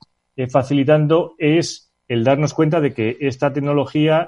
facilitando es el darnos cuenta de que esta tecnología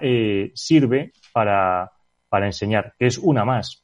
sirve para, para, enseñar, que es una más.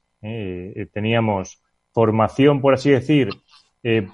teníamos formación, por así decir,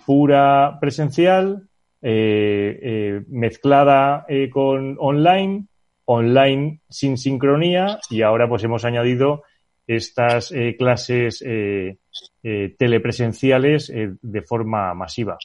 pura presencial, mezclada con online, online sin sincronía y ahora pues hemos añadido estas eh, clases eh, eh, telepresenciales de forma masiva.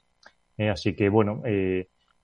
así que bueno,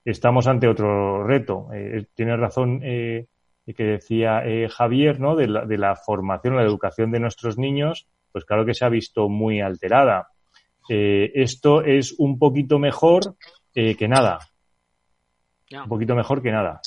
estamos ante otro reto. tiene razón que decía Javier, ¿no? De la, de la formación, la educación de nuestros niños, pues claro que se ha visto muy alterada. esto es un poquito mejor que nada. Un poquito mejor que nada.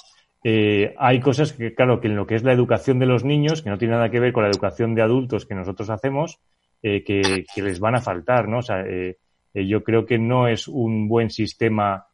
Eh, hay cosas que, claro, que en lo que es la educación de los niños, que no tiene nada que ver con la educación de adultos que nosotros hacemos, eh, que, les van a faltar, ¿no? O sea, eh, yo creo que no es un buen sistema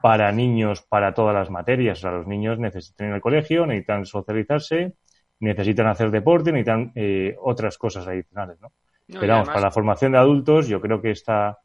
para niños para todas las materias. O sea, los niños necesitan ir al colegio, necesitan socializarse, necesitan hacer deporte, necesitan otras cosas adicionales, ¿no? Pero vamos, para la formación de adultos yo creo que está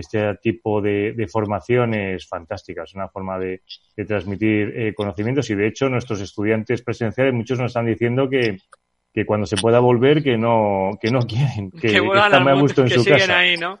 este tipo de, formación es fantástica, es una forma de, transmitir eh, conocimientos y de hecho nuestros estudiantes presenciales, muchos nos están diciendo que, cuando se pueda volver que no, que no quieren, que, que, están a gusto en su casa. Ahí, ¿no?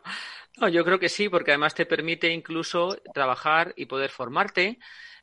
No, yo creo que sí, porque además te permite incluso trabajar y poder formarte,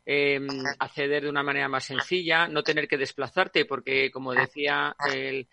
em, acceder de una manera más sencilla, no tener que desplazarte, porque como decía el,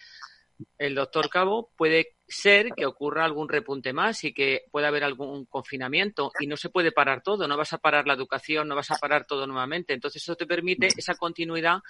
el doctor Cabo, puede ser que ocurra algún repunte más y que pueda haber algún confinamiento y no se puede parar todo, no vas a parar la educación, no vas a parar todo nuevamente. Entonces eso te permite esa continuidad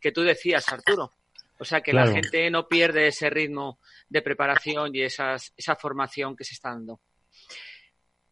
que tú decías, Arturo. O sea, que la gente no pierde ese ritmo de preparación y esas, esa formación que se está dando.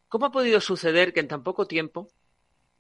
¿Cómo ha podido suceder que en tan poco tiempo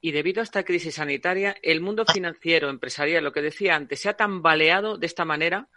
y debido a esta crisis sanitaria, el mundo financiero, empresarial, lo que decía antes, se ha tambaleado de esta manera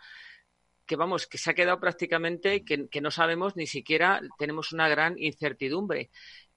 que vamos, que se ha quedado prácticamente que, no sabemos ni siquiera, tenemos una gran incertidumbre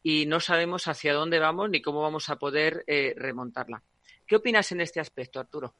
y no sabemos hacia dónde vamos ni cómo vamos a poder eh, remontarla. ¿Qué opinas en este aspecto, Arturo?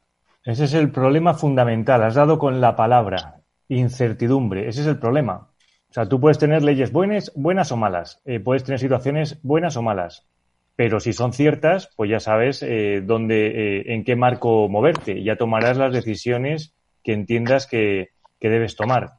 Ese es el problema fundamental. Has dado con la palabra incertidumbre. Ese es el problema. O sea, tú puedes tener leyes buenas, buenas o malas. Eh, puedes tener situaciones buenas o malas. Pero si son ciertas, pues ya sabes eh, dónde, en qué marco moverte. Ya tomarás las decisiones que entiendas que, que debes tomar.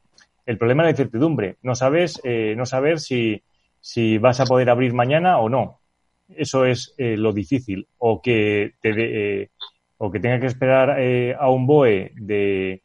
El problema es la incertidumbre. No sabes, eh, no saber si, si vas a poder abrir mañana o no. Eso es eh, lo difícil. O que te eh, o que tenga que esperar a un BOE de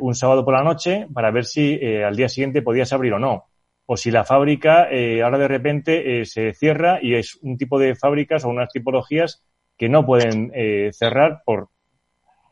un sábado por la noche para ver si al día siguiente podías abrir o no. O si la fábrica ahora de repente se cierra y es un tipo de fábricas o unas tipologías que no pueden cerrar por,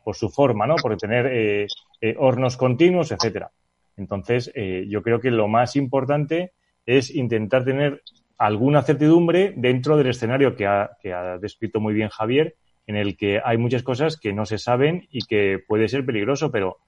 por su forma, ¿no? Por tener eh, hornos continuos, etcétera. Entonces, eh, yo creo que lo más importante es intentar tener alguna certidumbre dentro del escenario que ha, que ha descrito muy bien Javier, en el que hay muchas cosas que no se saben y que puede ser peligroso, pero,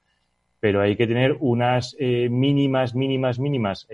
pero hay que tener unas eh, mínimas, mínimas, mínimas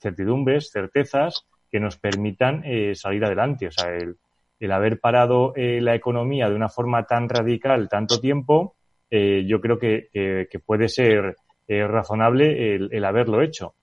certidumbres, certezas que nos permitan salir adelante. O sea, el, el haber parado la economía de una forma tan radical tanto tiempo, eh, yo creo que, puede ser eh, razonable el, haberlo hecho,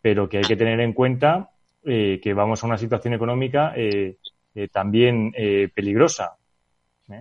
pero que hay que tener en cuenta eh, que vamos a una situación económica también peligrosa. o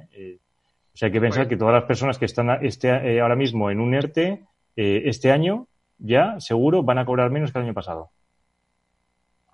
sea, hay que pensar que todas las personas que están este, ahora mismo en un ERTE, este año ya seguro van a cobrar menos que el año pasado.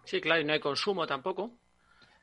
Sí, claro, y no hay consumo tampoco.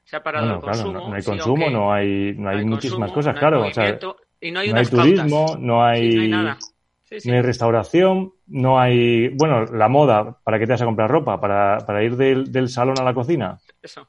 Se ha parado el consumo. no, hay consumo, no hay, no hay, muchísimas cosas, claro. O sea, y no hay, turismo, no hay, no hay restauración, no hay, bueno, la moda, ¿para qué te vas a comprar ropa? ¿Para, para ir del, del salón a la cocina? Eso.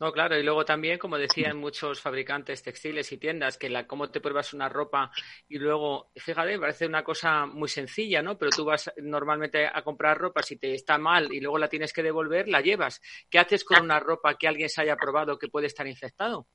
No, claro, y luego también, como decían muchos fabricantes textiles y tiendas, que la cómo te pruebas una ropa y luego, fíjate, parece una cosa muy sencilla, ¿no? Pero tú vas normalmente a comprar ropa, si te está mal y luego la tienes que devolver, la llevas. ¿Qué haces con una ropa que alguien se haya probado que puede estar infectado?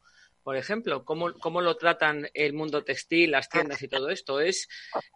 Por ejemplo, cómo, cómo lo tratan el mundo textil, las tiendas y todo esto. Es,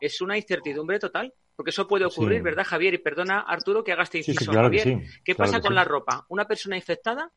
es una incertidumbre total, porque eso puede ocurrir, ¿verdad, Javier? Y perdona, Arturo, que haga este inciso. Javier, ¿qué pasa con la ropa? Una persona infectada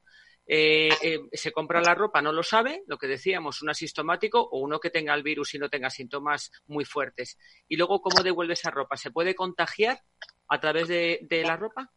eh, eh, se compra la ropa, no lo sabe, lo que decíamos, un asintomático o uno que tenga el virus y no tenga síntomas muy fuertes. Y luego, ¿cómo devuelve esa ropa? ¿Se puede contagiar a través de, de la ropa?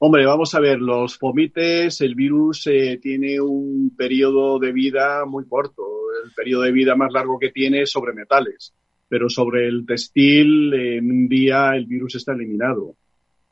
Hombre, vamos a ver, los pomites, el virus eh, tiene un periodo de vida muy corto. El periodo de vida más largo que tiene es sobre metales. Pero sobre el textil, en un día el virus está eliminado.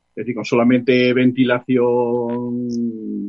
Es decir, con solamente ventilación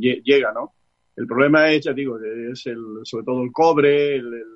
llega, ¿no? El problema es, ya digo, es el, sobre todo el cobre, el, el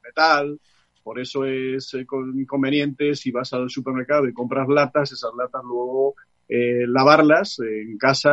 metal. Por eso es eh, inconveniente si vas al supermercado y compras latas, esas latas luego eh, lavarlas en casa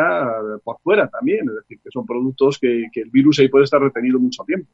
por fuera también, es decir, que son productos que, el virus ahí puede estar retenido mucho tiempo.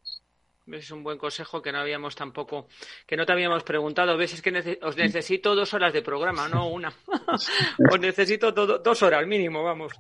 Es un buen consejo que no habíamos tampoco, que no te habíamos preguntado. Ves, es que os necesito dos horas de programa, no una. os necesito dos horas mínimo, vamos.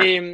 Em,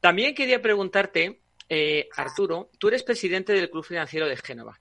también quería preguntarte, eh, Arturo, tú eres presidente del Club Financiero de Génova.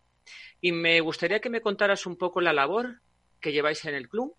Y me gustaría que me contaras un poco la labor que lleváis en el club,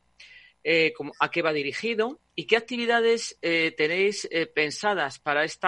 eh, a qué va dirigido y qué actividades eh, tenéis eh, pensadas para este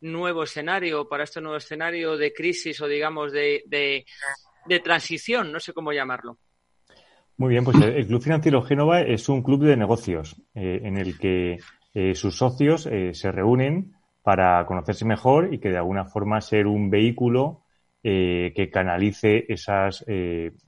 nuevo escenario, para este nuevo escenario de crisis o digamos de, de, transición, no sé cómo llamarlo. Muy bien, pues el Club Financiero Génova es un club de negocios en el que sus socios se reúnen para conocerse mejor y que de alguna forma ser un vehículo que canalice esas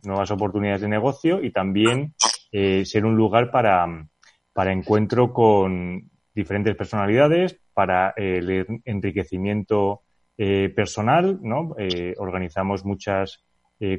nuevas oportunidades de negocio y también eh, ser un lugar para, para encuentro con diferentes personalidades, para el enriquecimiento eh, personal, ¿no? Eh, organizamos muchas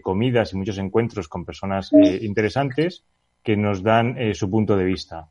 comidas y muchos encuentros con personas interesantes que nos dan su punto de vista.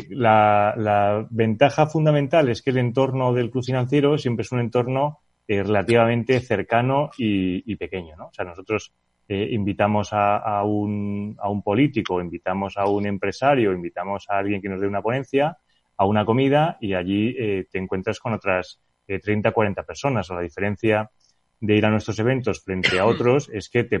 La, la, ventaja fundamental es que el entorno del club financiero siempre es un entorno relativamente cercano y, y, pequeño, ¿no? O sea, nosotros eh, invitamos a, un, a un político, invitamos a un empresario, invitamos a alguien que nos dé una ponencia, a una comida y allí eh, te encuentras con otras eh, 30, 40 personas. La diferencia de ir a nuestros eventos frente a otros es que te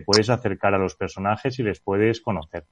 puedes acercar a los personajes y les puedes conocer.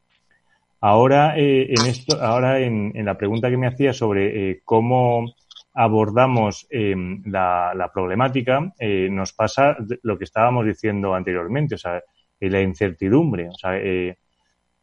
Ahora, eh, en esto, ahora en, la pregunta que me hacía sobre cómo abordamos la, la, problemática, nos pasa lo que estábamos diciendo anteriormente. O sea, la incertidumbre. O sea, eh,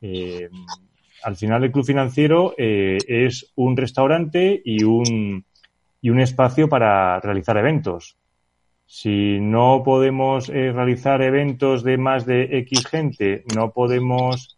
eh, al final el club financiero eh, es un restaurante y un, y un espacio para realizar eventos. Si no podemos realizar eventos de más de X gente, no podemos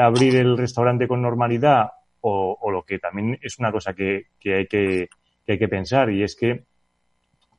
abrir el restaurante con normalidad o, o, lo que también es una cosa que, que, hay que, que hay que pensar y es que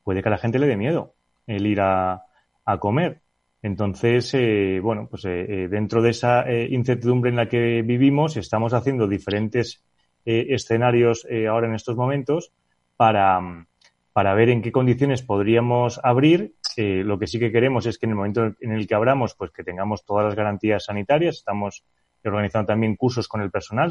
puede que a la gente le dé miedo el ir a, a comer entonces, eh, bueno, pues eh, eh, dentro de esa incertidumbre en la que vivimos, estamos haciendo diferentes escenarios ahora en estos momentos para, para ver en qué condiciones podríamos abrir. lo que sí que queremos es que en el momento en el que abramos, pues que tengamos todas las garantías sanitarias. Estamos organizando también cursos con el personal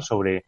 sobre,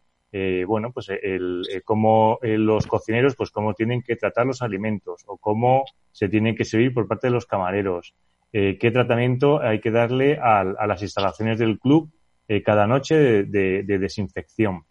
bueno, pues el, cómo los cocineros, pues cómo tienen que tratar los alimentos o cómo se tienen que servir por parte de los camareros. Eh, qué tratamiento hay que darle a, las instalaciones del club eh, cada noche de, desinfección,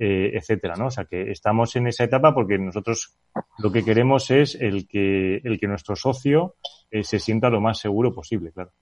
eh, etcétera, ¿no? O sea que estamos en esa etapa porque nosotros lo que queremos es el que, el que nuestro socio se sienta lo más seguro posible, claro.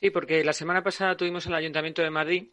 Sí, porque la semana pasada tuvimos el Ayuntamiento de Madrid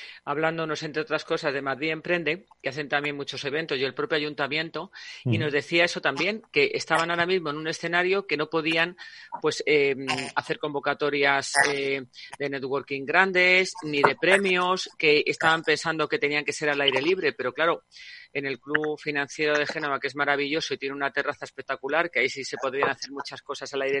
hablándonos, entre otras cosas, de Madrid Emprende, que hacen también muchos eventos, y el propio Ayuntamiento, y nos decía eso también, que estaban ahora mismo en un escenario que no podían pues eh, hacer convocatorias eh, de networking grandes, ni de premios, que estaban pensando que tenían que ser al aire libre, pero claro, en el Club Financiero de Génova, que es maravilloso y tiene una terraza espectacular, que ahí sí se podrían hacer muchas cosas al aire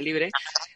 libre,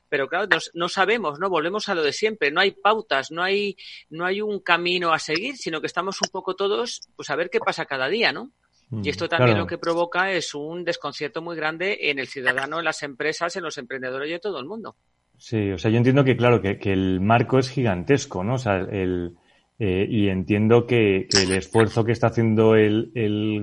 pero claro, no sabemos, ¿no? Volvemos a lo de siempre, no hay pautas, no hay, no hay un camino a seguir, sino que estamos un poco todos, pues a ver qué pasa cada día, ¿no? Y mm, esto también lo que provoca es un desconcierto muy grande en el ciudadano, en las empresas, en los emprendedores y en todo el mundo. Sí, o sea, yo entiendo que, claro, que, que el marco es gigantesco, ¿no? O sea, el, eh, y entiendo que, el esfuerzo que está haciendo el, el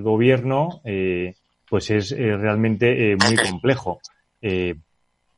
gobierno eh, pues es eh, realmente muy complejo.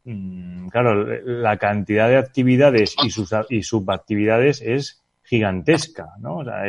Mm, claro, la cantidad de actividades y, sus, y subactividades es gigantesca, ¿no? O sea,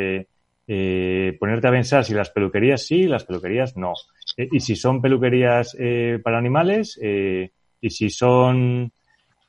ponerte a pensar si las peluquerías sí, las peluquerías no. y si son peluquerías para animales, y si son,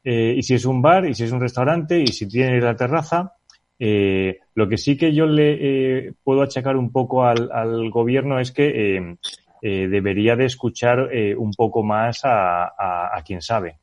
y si es un bar, y si es un restaurante, y si tiene la terraza, eh, lo que sí que yo le eh, puedo achacar un poco al, gobierno es que eh, eh debería de escuchar eh, un poco más a, a, quien sabe,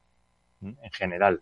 en general.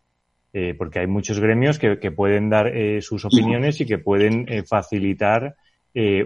porque hay muchos gremios que, pueden dar sus opiniones y que pueden facilitar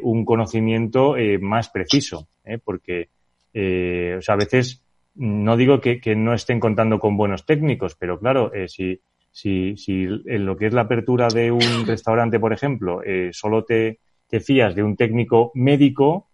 un conocimiento más preciso. porque o sea, a veces no digo que, que, no estén contando con buenos técnicos, pero claro, si si, si en lo que es la apertura de un restaurante, por ejemplo, eh, solo te, te, fías de un técnico médico,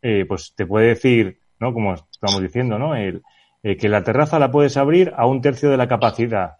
eh, pues te puede decir, ¿no? Como estamos diciendo, ¿no? El, eh, que la terraza la puedes abrir a un tercio de la capacidad.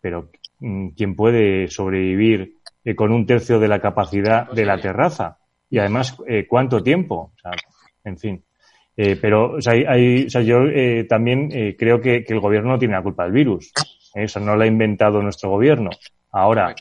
Pero, mm, ¿quién puede sobrevivir eh, con un tercio de la capacidad de la terraza? Y además, ¿cuánto tiempo? O sea, en fin. Eh, pero o sea, hay, o sea, yo eh, también eh, creo que, que, el gobierno no tiene la culpa del virus. Eso no lo ha inventado nuestro gobierno. Ahora,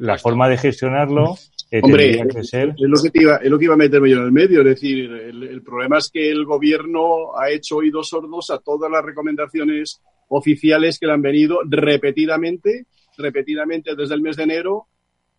la forma de gestionarlo Hombre, Es, lo que iba, es lo que iba a meterme yo en el medio. Es decir, el, problema es que el gobierno ha hecho oídos sordos a todas las recomendaciones oficiales que le han venido repetidamente, repetidamente desde el mes de enero,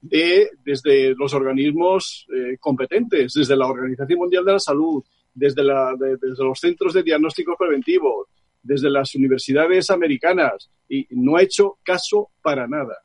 de, desde los organismos eh, competentes, desde la Organización Mundial de la Salud, desde, la, desde los centros de diagnósticos preventivos, desde las universidades americanas, y no ha hecho caso para nada.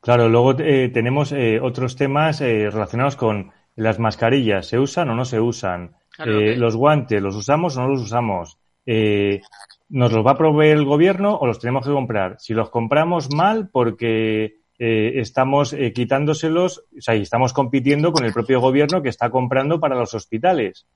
Claro, luego eh, tenemos eh, otros temas eh, relacionados con las mascarillas. ¿Se usan o no se usan? Los guantes, ¿los usamos o no los usamos? ¿Nos los va a proveer el gobierno o los tenemos que comprar? Si los compramos mal porque estamos quitándoselos, o sea, y estamos compitiendo con el propio gobierno que está comprando para los hospitales.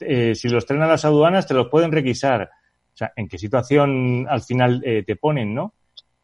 Mm, si los traen a las aduanas, te los pueden requisar. O sea, ¿en qué situación al final te ponen, no?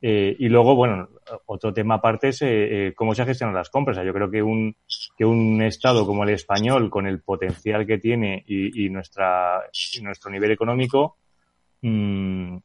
Eh, y luego, bueno, otro tema aparte es eh, eh, cómo se gestionan las compras. yo creo que un, que un Estado como el español, con el potencial que tiene y, nuestra, nuestro nivel económico, mm,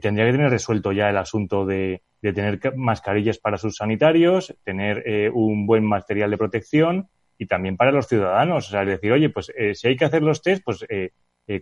tendría que tener resuelto ya el asunto de, de tener mascarillas para sus sanitarios, tener un buen material de protección y también para los ciudadanos. O sea, decir, oye, pues si hay que hacer los test, pues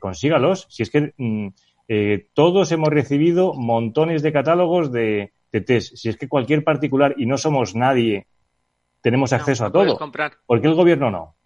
consígalos. Si es que mm, eh, todos hemos recibido montones de catálogos de, test. Si es que cualquier particular, y no somos nadie, tenemos acceso a todo. ¿Por qué el gobierno no?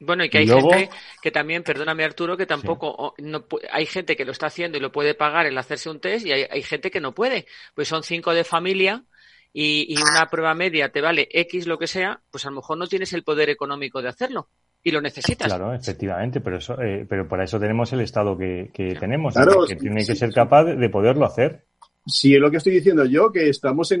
Bueno, y que hay gente que también, perdóname Arturo, que tampoco no, hay gente que lo está haciendo y lo puede pagar el hacerse un test y hay, gente que no puede. Pues son cinco de familia y, y, una prueba media te vale X lo que sea, pues a lo mejor no tienes el poder económico de hacerlo y lo necesitas. Claro, efectivamente, pero eso, eh, pero para eso tenemos el Estado que, tenemos, que tiene que ser capaz de poderlo hacer. Sí, es lo que estoy diciendo yo, que estamos en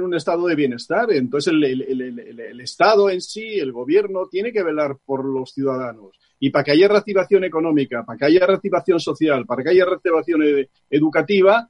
un estado de bienestar. Entonces, el, el, Estado en sí, el gobierno, tiene que velar por los ciudadanos. Y para que haya reactivación económica, para que haya reactivación social, para que haya reactivación educativa,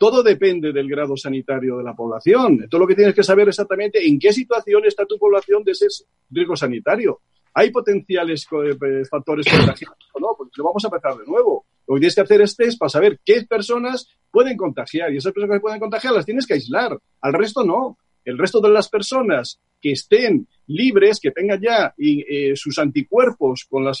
todo depende del grado sanitario de la población. Todo lo que tienes que saber exactamente en qué situación está tu población de ese riesgo sanitario. ¿Hay potenciales eh, factores contagiosos o no? Pues lo vamos a empezar de nuevo. Lo que tienes que hacer es test para saber qué personas pueden contagiar y esas personas que pueden contagiar las tienes que aislar. Al resto no. El resto de las personas que estén libres, que tengan ya eh, sus anticuerpos con las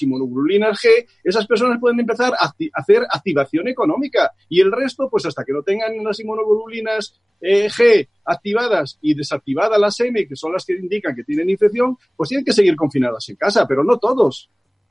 inmunoglobulinas G, esas personas pueden empezar a hacer activación económica. Y el resto, pues hasta que no tengan las inmunoglobulinas eh, G activadas y desactivadas las M, que son las que indican que tienen infección, pues tienen que seguir confinadas en casa, pero no todos,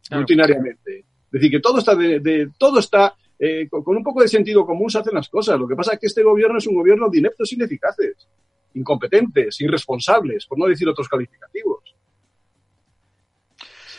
rutinariamente. Es decir, que todo está, de, todo está eh, con, un poco de sentido común se hacen las cosas. Lo que pasa es que este gobierno es un gobierno de ineptos ineficaces incompetentes, irresponsables, por no decir otros calificativos.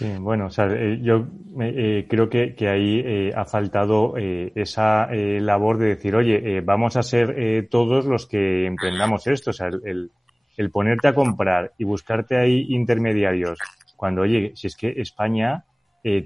Sí, bueno, o sea, eh, yo eh, creo que, ahí eh, ha faltado esa labor de decir, oye, vamos a ser todos los que emprendamos esto, o sea, el, el, ponerte a comprar y buscarte ahí intermediarios, cuando, oye, si es que España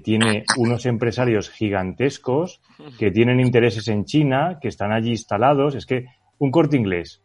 tiene unos empresarios gigantescos que tienen intereses en China, que están allí instalados, es que un corte inglés,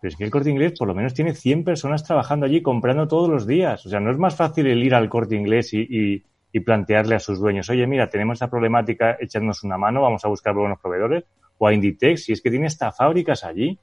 pero es que el corte inglés por lo menos tiene 100 personas trabajando allí comprando todos los días. O sea, no es más fácil el ir al corte inglés y, plantearle a sus dueños, oye, mira, tenemos esta problemática, echadnos una mano, vamos a buscar buenos proveedores. O a Inditex, si es que tiene hasta fábricas allí.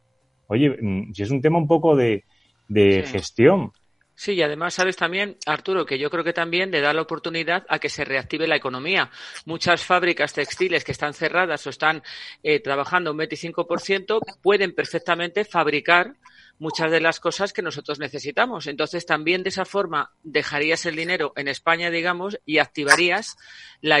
Oye, mm, si es un tema un poco de, gestión. Sí, y además sabes también, Arturo, que yo creo que también le da la oportunidad a que se reactive la economía. Muchas fábricas textiles que están cerradas o están eh, trabajando un 25% pueden perfectamente fabricar muchas de las cosas que nosotros necesitamos. Entonces, también de esa forma dejarías el dinero en España, digamos, y activarías la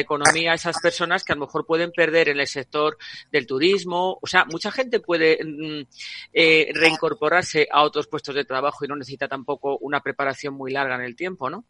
economía a esas personas que a lo mejor pueden perder en el sector del turismo. O sea, mucha gente puede mm, eh, reincorporarse a otros puestos de trabajo y no necesita tampoco una preparación muy larga en el tiempo, ¿no?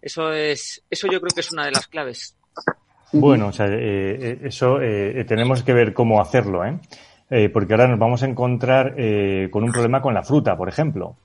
Eso es, eso yo creo que es una de las claves. Bueno, o sea, eh, eh, eso tenemos que ver cómo hacerlo, ¿eh? Eh, porque ahora nos vamos a encontrar eh, con un problema con la fruta, por ejemplo.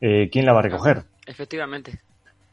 Eh, ¿Quién la va a recoger? Efectivamente.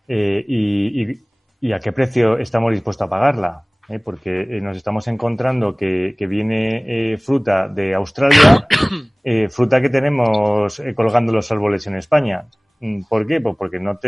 Y, a qué precio estamos dispuestos a pagarla? porque nos estamos encontrando que, viene fruta de Australia, fruta que tenemos colgando los árboles en España. Mm, ¿Por qué? Pues porque no,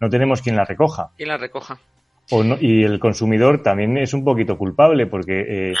no tenemos quien la recoja. Quien la recoja. y el consumidor también es un poquito culpable porque eh,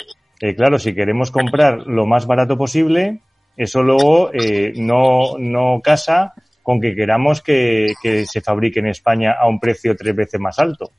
claro, si queremos comprar lo más barato posible, eso luego eh, no, no casa con que queramos que, que se fabrique en España a un precio tres veces más alto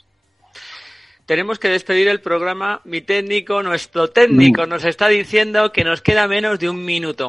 tenemos que despedir el programa. Mi técnico, nuestro técnico, mm. nos está diciendo que nos queda menos de un minuto.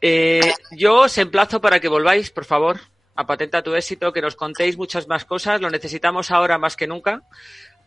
Eh, yo os emplazo para que volváis, por favor, a Patenta tu éxito, que nos contéis muchas más cosas. Lo necesitamos ahora más que nunca.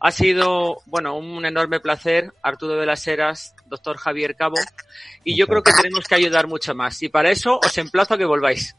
Ha sido, bueno, un enorme placer, Arturo de las Heras, doctor Javier Cabo, y yo creo que tenemos que ayudar mucho más. Y para eso os emplazo a que volváis.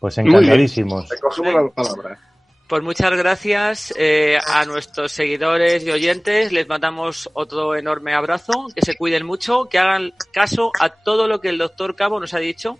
Pues encantadísimos. la palabra. Pues muchas gracias eh, a nuestros seguidores y oyentes. Les mandamos otro enorme abrazo. Que se cuiden mucho, que hagan caso a todo lo que el doctor Cabo nos ha dicho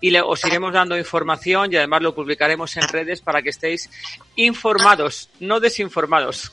y le, os iremos dando información y además lo publicaremos en redes para que estéis informados, no desinformados.